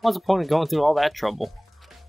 What's the point of going through all that trouble?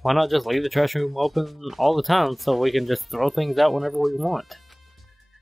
Why not just leave the trash room open all the time so we can just throw things out whenever we want?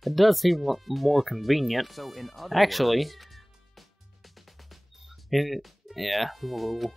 It does seem more convenient. So in other Actually, words, And, yeah, ooh,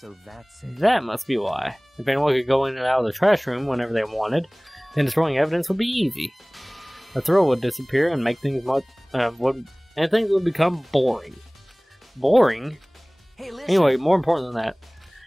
so that's it. that must be why. If anyone could go in and out of the trash room whenever they wanted, then destroying evidence would be easy. The thrill would disappear and make things much uh, would and things would become boring. Boring? Hey, listen. Anyway, more important than that.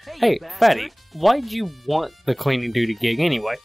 Hey, Hey. Fatty, why'd you want the cleaning duty gig anyway?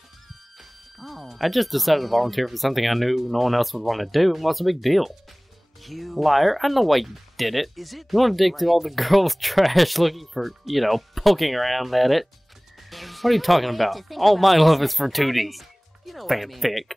Oh. I just decided to volunteer for something I knew no one else would want to do. And what's the big deal? You. Liar, I know why you did it? You want to dig through all the girls' trash looking for, you know, poking around at it. What are you talking about? All my love is for 2D. You know what I mean. Fanfic.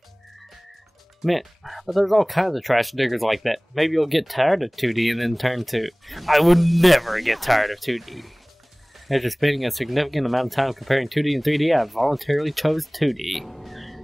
Man, but there's all kinds of trash diggers like that. Maybe you'll get tired of 2D and then turn to. I would never get tired of 2D. After spending a significant amount of time comparing 2D and 3D, I voluntarily chose 2D.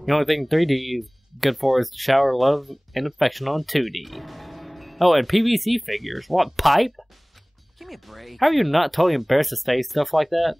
The only thing 3D is good for is to shower love and affection on 2D. Oh, and PVC figures. What, pipe? Give me a break. How are you not totally embarrassed to say stuff like that?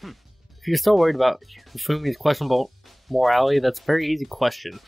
Hmm. If you're still worried about Fumi's questionable morality, that's a very easy question.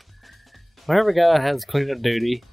Whenever a guy has cleanup duty,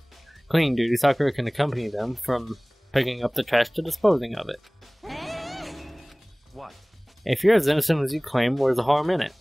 cleaning duty, Sakura can accompany them from picking up the trash to disposing of it. What? If you're as innocent as you claim, where's the harm in it?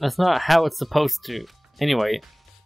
That's not how it's supposed to. Anyway,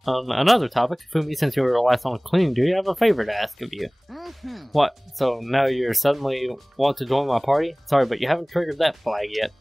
on another topic, Fumi, since you were last on cleaning duty, I have a favor to ask of you. Mm-hmm. What? So now you're suddenly want to join my party? Sorry, but you haven't triggered that flag yet.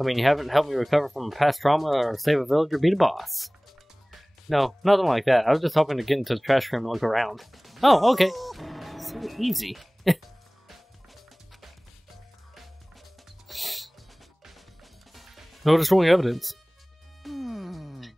I mean, you haven't helped me recover from a past trauma or save a village or beat a boss. No, nothing like that. I was just hoping to get into the trash room and look around. Oh, okay. So easy. no destroying evidence.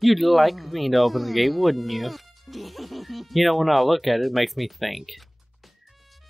You'd like mm. me to open the gate, wouldn't you? You know, when I look at it, it makes me think.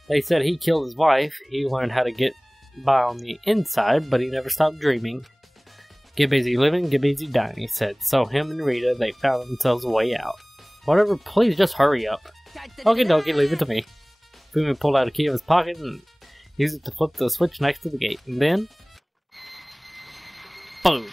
They said he killed his wife, he learned how to get by on the inside, but he never stopped dreaming. Get busy living, get busy dying, he said. So him and Rita, they found themselves a way out. Whatever, please just hurry up. Okay, dokie, leave it to me. Fumi pulled out a key of his pocket and used it to flip the switch next to the gate. And then. Boom!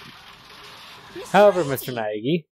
However, Mr. Naegi,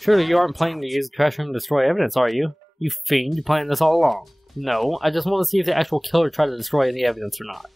surely you aren't planning to use the trash room to destroy evidence, are you? You fiend, you planned this all along. No, I just want to see if the actual killer tried to destroy any evidence or not.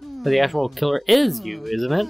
But the actual killer is you, isn't it?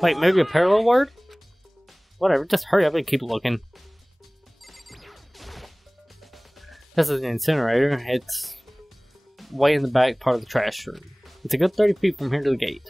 Wait, maybe a parallel word? Whatever, just hurry up and keep looking. This is an incinerator. It's way in the back part of the trash room. It's a good 30 feet from here to the gate.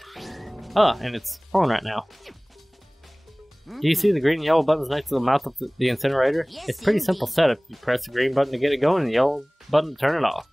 Ah, and it's on right now. Do you see the green and yellow buttons next to the mouth of the- incinerator? Yes, it's pretty simple indeed. setup. You press the green button to get it going and the yellow button to turn it off.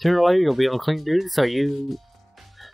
Sooner or later you'll be on clean duty, so you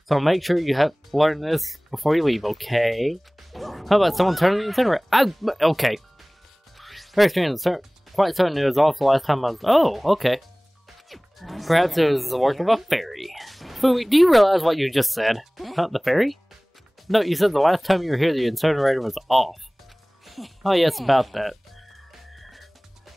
so make sure you have learned this before you leave, okay? How about someone turning the incinerator? I, okay. Very strange. Quite certain it was off the last time I was. Oh, okay. Perhaps it was the work of a fairy. Do you realize what you just said? Huh, the fairy? No, you said the last time you were here the incinerator was off. Oh yes, about that.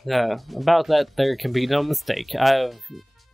Uh, about that there can be no mistake. I've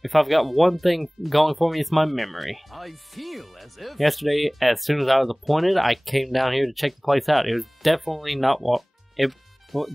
if I've got one thing going for me, it's my memory. I feel as if. Yesterday, as soon as I was appointed, I came down here to check the place out. It was definitely not what it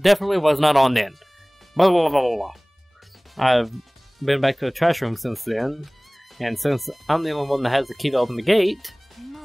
definitely was not on then. Blah blah blah blah blah. I've been back to the trash room since then, and since I'm the only one that has the key to open the gate,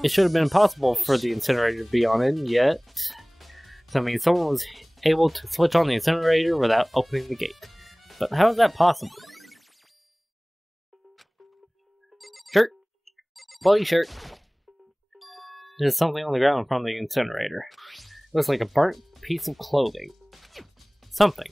it should have been impossible for the incinerator to be on it yet. So I mean, someone was able to switch on the incinerator without opening the gate. But how is that possible? Shirt! Bloody shirt! There's something on the ground from the incinerator. looks like a burnt piece of clothing. Something.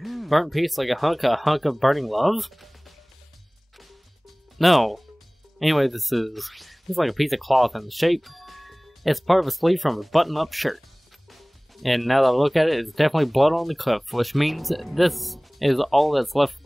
Hmm. Burnt piece like a hunk, a hunk of burning love? No. Anyway, this is is like a piece of cloth in the shape. It's part of a sleeve from a button-up shirt. And now that I look at it, it's definitely blood on the cliff, which means this is all that's left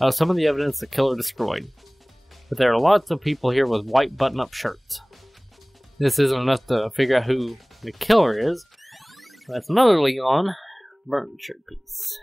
of some of the evidence the killer destroyed. But there are lots of people here with white button-up shirts. This isn't enough to figure out who the killer is. That's another Leon burnt shirt piece.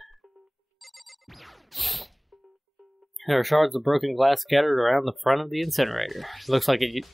There are shards of broken glass scattered around the front of the incinerator. looks like it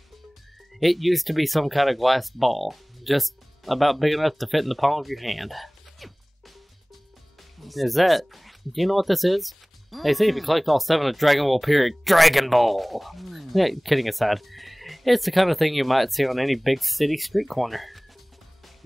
it used to be some kind of glass ball, just about big enough to fit in the palm of your hand. Is that? Do you know what this is? They say if you collect all seven of Dragon Ball period, Dragon Ball! Hmm. Yeah, kidding aside, it's the kind of thing you might see on any big city street corner.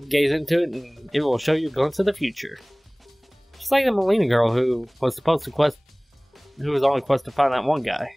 Gaze into it and it will show you a glimpse of the future. Just like the Melina girl who was supposed to quest who was on a quest to find that one guy.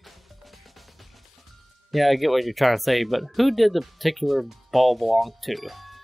Yeah, I get what you're trying to say, but who did the particular ball belong to?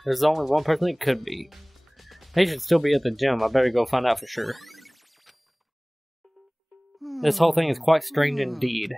There's only one person it could be. They should still be at the gym. I better go find out for sure. This whole thing is hmm. quite strange hmm. indeed.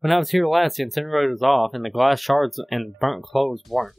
When I was here last, the incinerator was off, and the glass shards and burnt clothes weren't.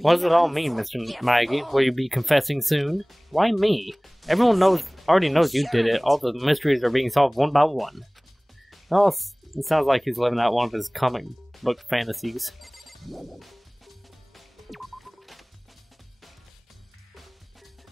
What does it all mean, Mr. Naegi? Will you be confessing soon? Why me? Everyone knows, already knows you did it. All the mysteries are being solved one by one. Oh, it sounds like he's living out one of his comic book fantasies.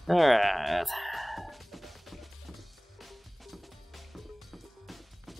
Alright.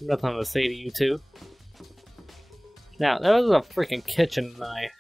Nothing to say to you two. Now, that was a freaking kitchen knife.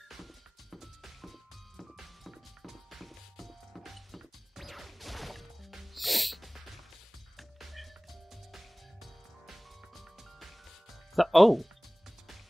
So, oh.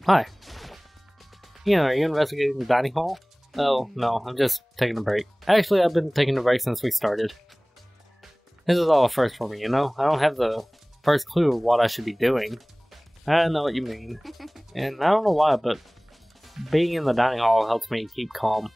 Hi. Ian, are you investigating the dining hall? Oh, no, I'm just taking a break. Actually, I've been taking a break since we started. This is all a first for me, you know? I don't have the first clue of what I should be doing. I know what you mean. And I don't know why, but being in the dining hall helps me keep calm.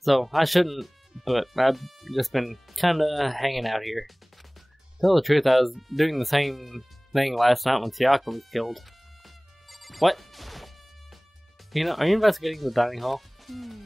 So, I shouldn't, but I've just been kinda hanging out here. Tell the truth, I was doing the same thing last night when Sayaka was killed. What? You know, are you investigating the dining hall? Hmm.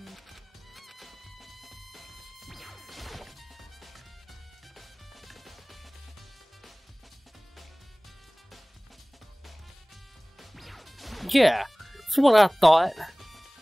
Yeah, that's what I thought.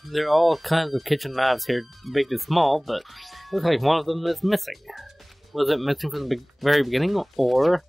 There are all kinds of kitchen knives here, big and small, but looks like one of them is missing. Was it missing from the very beginning, or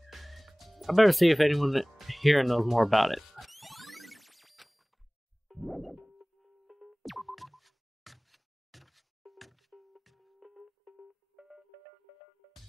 I better see if anyone here knows more about it.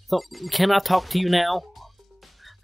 So, can I talk to you now?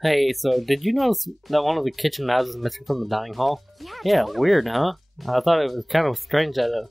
Hey, so did you notice that one of the kitchen knives is missing from the dining hall? Yeah, Yeah, weird, huh? I thought it was kind of strange that a,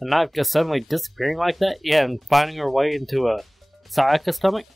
a knife just suddenly disappearing like that. Yeah, and finding her way into a Sayaka stomach.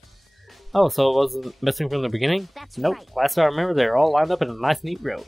Oh, so it wasn't missing from the beginning? That's Nope. right. Last I remember, they were all lined up in a nice, neat row.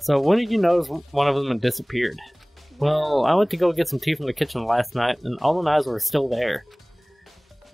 So when did you notice one of them had disappeared? Well, I went to go get some tea from the kitchen last night, and all the knives were still there.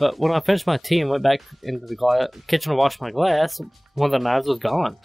But when I finished my tea and went back into the kitchen to wash my glass, one of the knives was gone.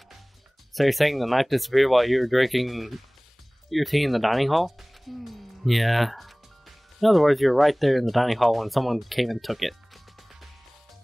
So you're saying the knife disappeared while you were drinking your tea in the dining hall? Hmm. Yeah. In other words, you're right there in the dining hall when someone came and took it.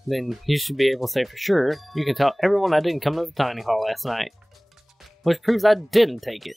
Then you should be able to say for sure, you can tell everyone I didn't come to the dining hall last night. Which proves I didn't take it.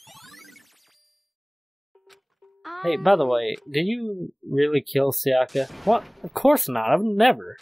Hey, by the way, did you really kill Sayaka? What? Of course not. I've never.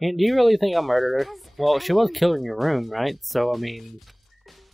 And do you really think I murdered her? Well, she was killed in your room, right? So, I mean,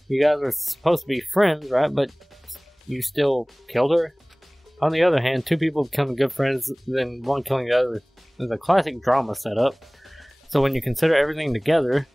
you guys are supposed to be friends, right? But you still killed her? On the other hand, two people becoming good friends, then one killing the other is a classic drama setup. So when you consider everything together,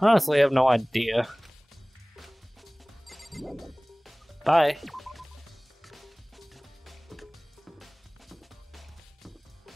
honestly, I have no idea. Bye.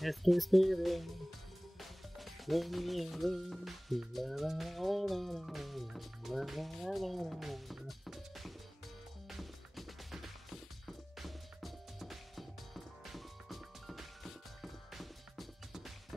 Mr. Spirit.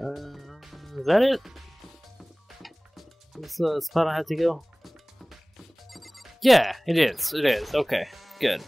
Uh, is that it? This uh, spot I have to go? Yeah, it is. It is. Okay, good.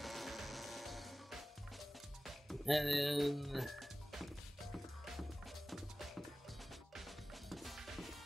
And then...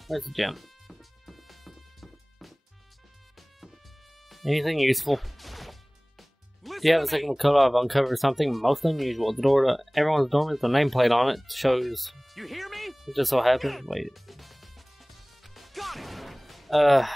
Where's the gem? Anything useful? Do you have a second code I've uncovered something most unusual. The door to everyone's dorm is the nameplate on it. Shows You hear me? it just so happened. Wait. Got it. Uh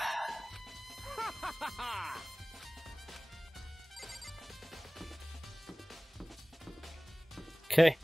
okay.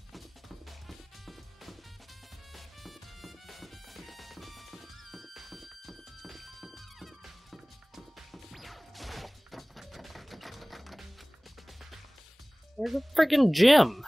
Freaking gym?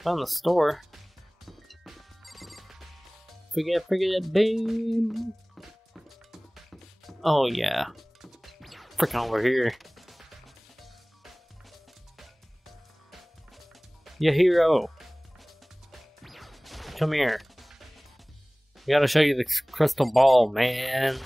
Found the store. Forget, forget, babe. Oh yeah. Freaking over here. Yeah, Hiro. Come here. We gotta show you the crystal ball, man.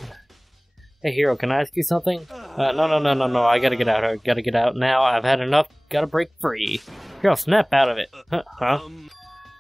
Hey, Hiro, can I ask you something? Uh, no, no, no, no, no. I gotta get out. I gotta get out now. I've had enough. Gotta break free. Hiro, snap out of it. Huh? huh? Um,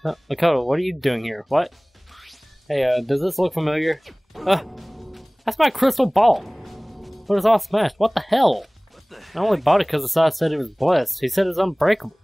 Uh, Makoto, what are you doing here? What? Hey, uh, does this look familiar? Uh, that's my crystal ball. But it's all smashed. What the hell? what the I only bought it because the side said it was blessed. He said it's unbreakable.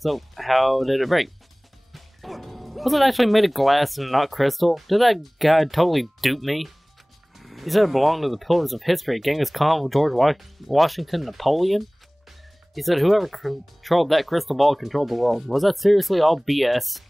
So, how did it break? Was it actually made of glass and not crystal? Did that guy totally dupe me? He said it belonged to the pillars of history, Genghis Khan, George Wa- Washington, Napoleon. He said whoever controlled that crystal ball controlled the world. Was that seriously all BS?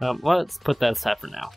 Um, let's put that aside for now.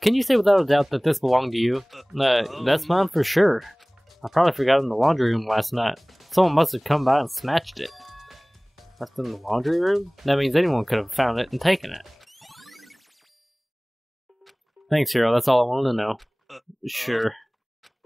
Can you say without a doubt that this belonged to you? Uh, that's mine for sure. I probably forgot it in the laundry room last night. Someone must have come by and snatched it. Left in the laundry room? That means anyone could have found it and taken it. Thanks, Hiro. That's all I wanted to know. Sure.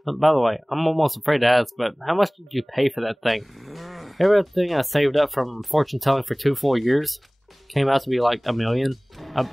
Uh, by the way, I'm almost afraid to ask, but how much did you pay for that thing? Everything I saved up from fortune telling for two full years came out to be like a million. A-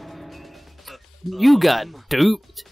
you got duped.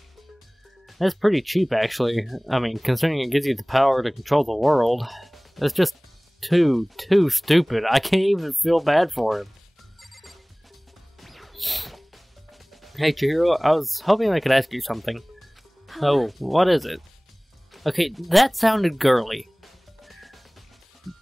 That's pretty cheap, actually. I mean, considering it gives you the power to control the world, it's just too, too stupid. I can't even feel bad for him. Hey, Chihiro, I was hoping I could ask you something. Oh, what is it? Okay, that sounded girly.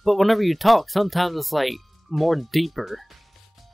But whenever you talk, sometimes it's like more deeper.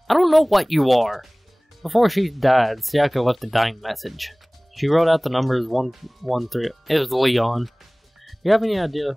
I don't know what you are. Before she died, Sayaka left a dying message. She wrote out the numbers 113. It was Leon. Do you have any idea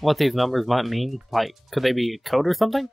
what these numbers might mean? Like, could they be a code or something?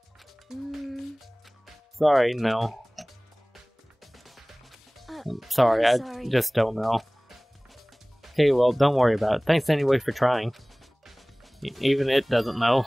Mm, Sorry, no. uh, I'm sorry, I'm I sorry. just don't know. Okay, well, don't worry about it. Thanks anyway for trying. Even it doesn't know.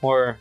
Or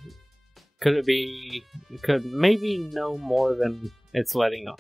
could it be. Could maybe know more than it's letting on.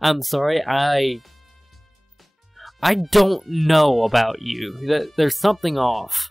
I'm sorry, I. I don't know about you. There's something off.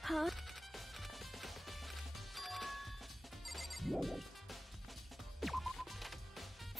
huh?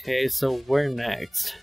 Okay, so where next?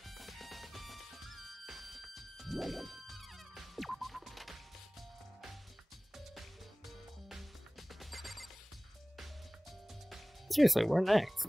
Seriously, where next?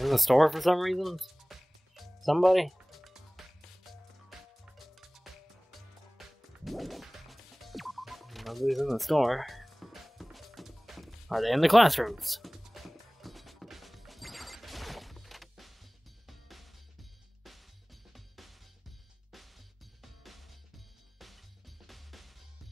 In the store for some reason? Somebody? Nobody's in the store. Are they in the classrooms?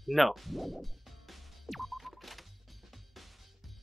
No.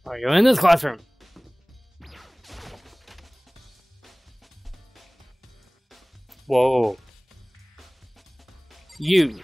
Are you in this classroom? Whoa. You.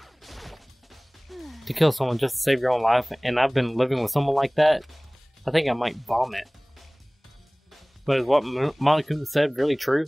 To kill someone just to save your own life, and I've been living with someone like that, I think I might vomit. But is what Mo- Monokuma said really true?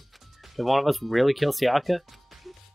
Did one of us really kill Sayaka?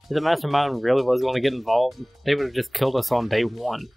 If the Mastermind really was going to get involved, they would have just killed us on day one.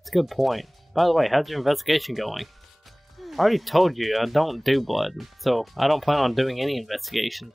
It's a good point. By the way, how's your investigation going? I already told you I don't do blood, so I don't plan on doing any investigation.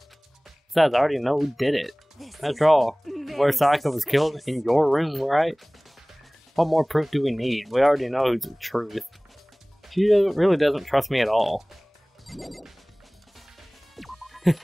Besides, I already know who did it. After all, where Sayaka was killed in your room, right? What more proof do we need? We already know who's the truth. She really doesn't trust me at all.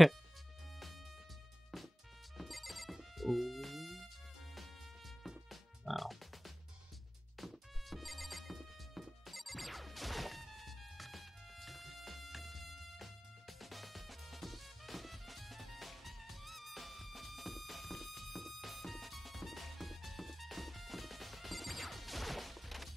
Wow.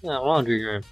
Yeah, laundry room.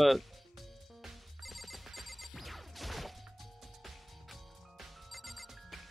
But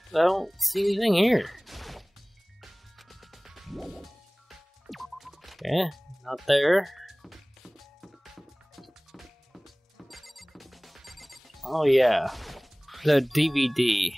I don't see anything here. Okay, not there. Oh yeah, the DVD.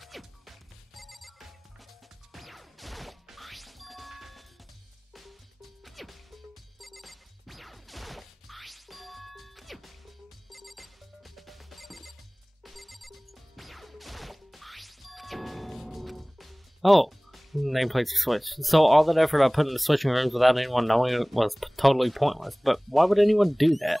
Nameplate switch. So all that effort I put into switching rooms without anyone knowing it was totally pointless. But why would anyone do that?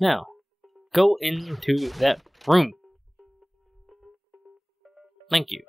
Now, go into that room. Thank you.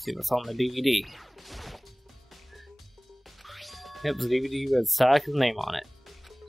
see what's on the DVD. Yep, the DVD with Sayaka's name on it.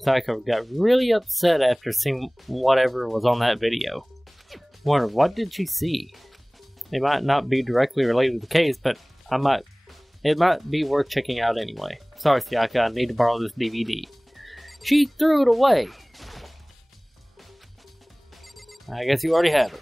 Sayaka got really upset after seeing whatever was on that video. Wonder what did she see? It might not be directly related to the case, but I might it might be worth checking out anyway. Sorry, Sayaka, I need to borrow this DVD. She threw it away. I guess you already have it.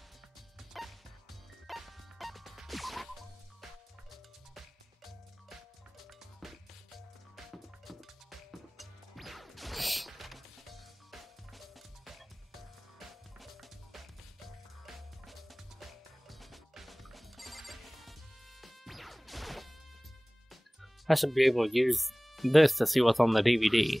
I should be able to use this to see what's on the DVD.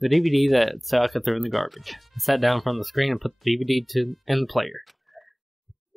The DVD that Sayaka threw in the garbage. I sat down of the screen and put the DVD to in the player.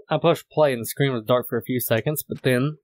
I pushed play and the screen was dark for a few seconds, but then.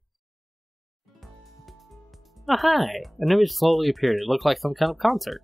Oh, hi! An image slowly appeared. It looked like some kind of concert.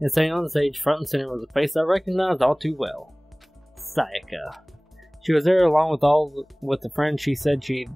And sitting on the stage, front and center, was a face I recognized all too well. Sayaka. She was there along with all with the friends she said she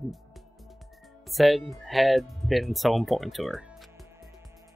said had been so important to her.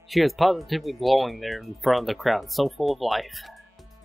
She was positively glowing there in front of the crowd, so full of life.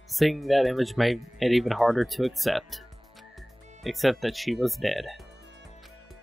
Seeing that image made it even harder to accept. Except that she was dead.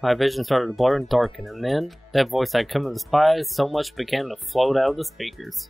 My vision started to blur and darken, and then that voice I'd come to despise so much began to float out of the speakers.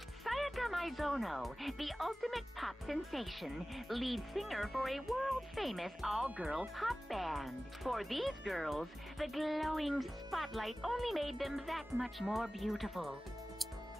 Sayaka Maizono, the ultimate pop sensation, lead singer for a world-famous all-girl pop band. For these girls, the glowing spotlight only made them that much more beautiful.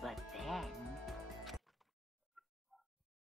But then...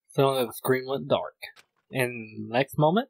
Suddenly the screen went dark, and next moment,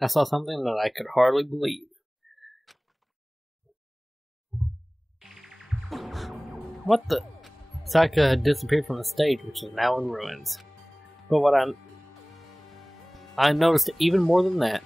I saw something that I could hardly believe. What the? Sayaka had disappeared from the stage, which is now in ruins. But what I I noticed even more than that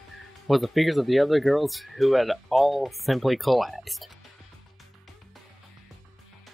was the figures of the other girls who had all simply collapsed.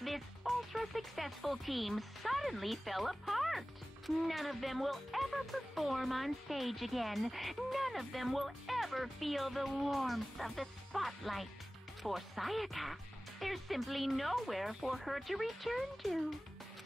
This ultra successful team suddenly fell apart. None of them will ever perform on stage again. None of them will ever feel the warmth of the spotlight. For Sayaka, there's simply nowhere for her to return to.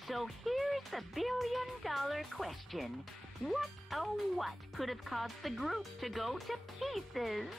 So here's the billion dollar question. What oh what could have caused the group to go to pieces?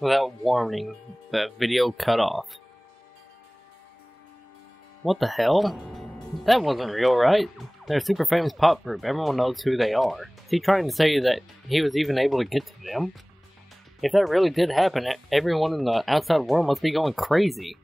Without warning, the video cut off. What the hell? That wasn't real, right? They're a super famous pop group. Everyone knows who they are. He trying to say that he was even able to get to them? If that really did happen, everyone in the outside world must be going crazy.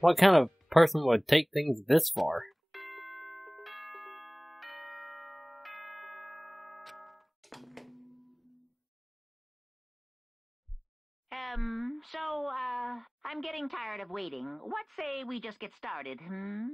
What kind of person would take things this far? Um, so, uh, I'm getting tired of waiting. What say we just get started, hmm?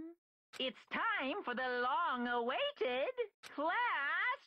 It's time for the long-awaited class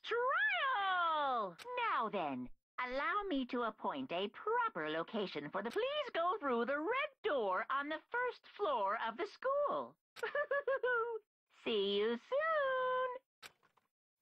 Now then, allow me to appoint a proper location for the please go through the red door on the first floor of the school. See you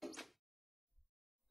soon!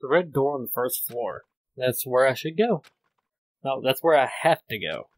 The red door on the first floor. That's where I should go. No, that's where I have to go.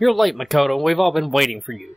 You're late, Makoto. We've all been waiting for you.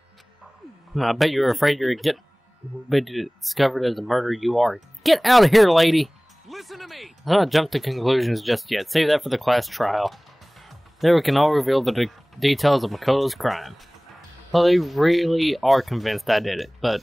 I bet you're afraid you're get be discovered as a murderer you are. Get out of here, lady! Listen to me. Let's not jump to conclusions just yet. Save that for the class trial. There we can all reveal the de details of Makoto's crime. Well, they really are convinced I did it, but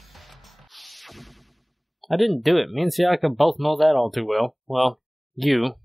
I didn't do it. Me and Sayaka both know that all too well. Well, you.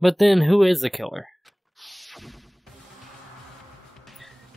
But then, who is the killer?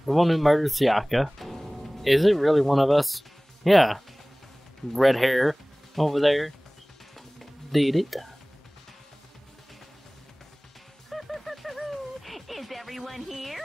The one who murdered Sayaka. Is it really one of us? Yeah. Red hair over there. Did it. Is everyone here?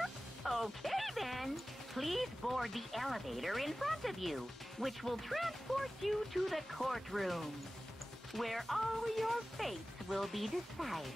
Okay then. Please board the elevator in front of you, which will transport you to the courtroom, where all your fates will be decided.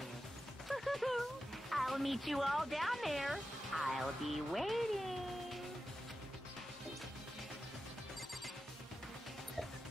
I'll meet you all down there. I'll be waiting.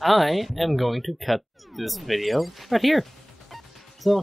I am going to cut this video right here. So,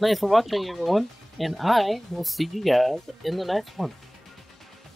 thanks for watching everyone, and I will see you guys in the next one.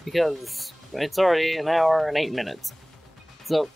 Because it's already an hour and eight minutes. So,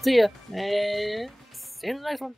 see ya, and see you in the next one.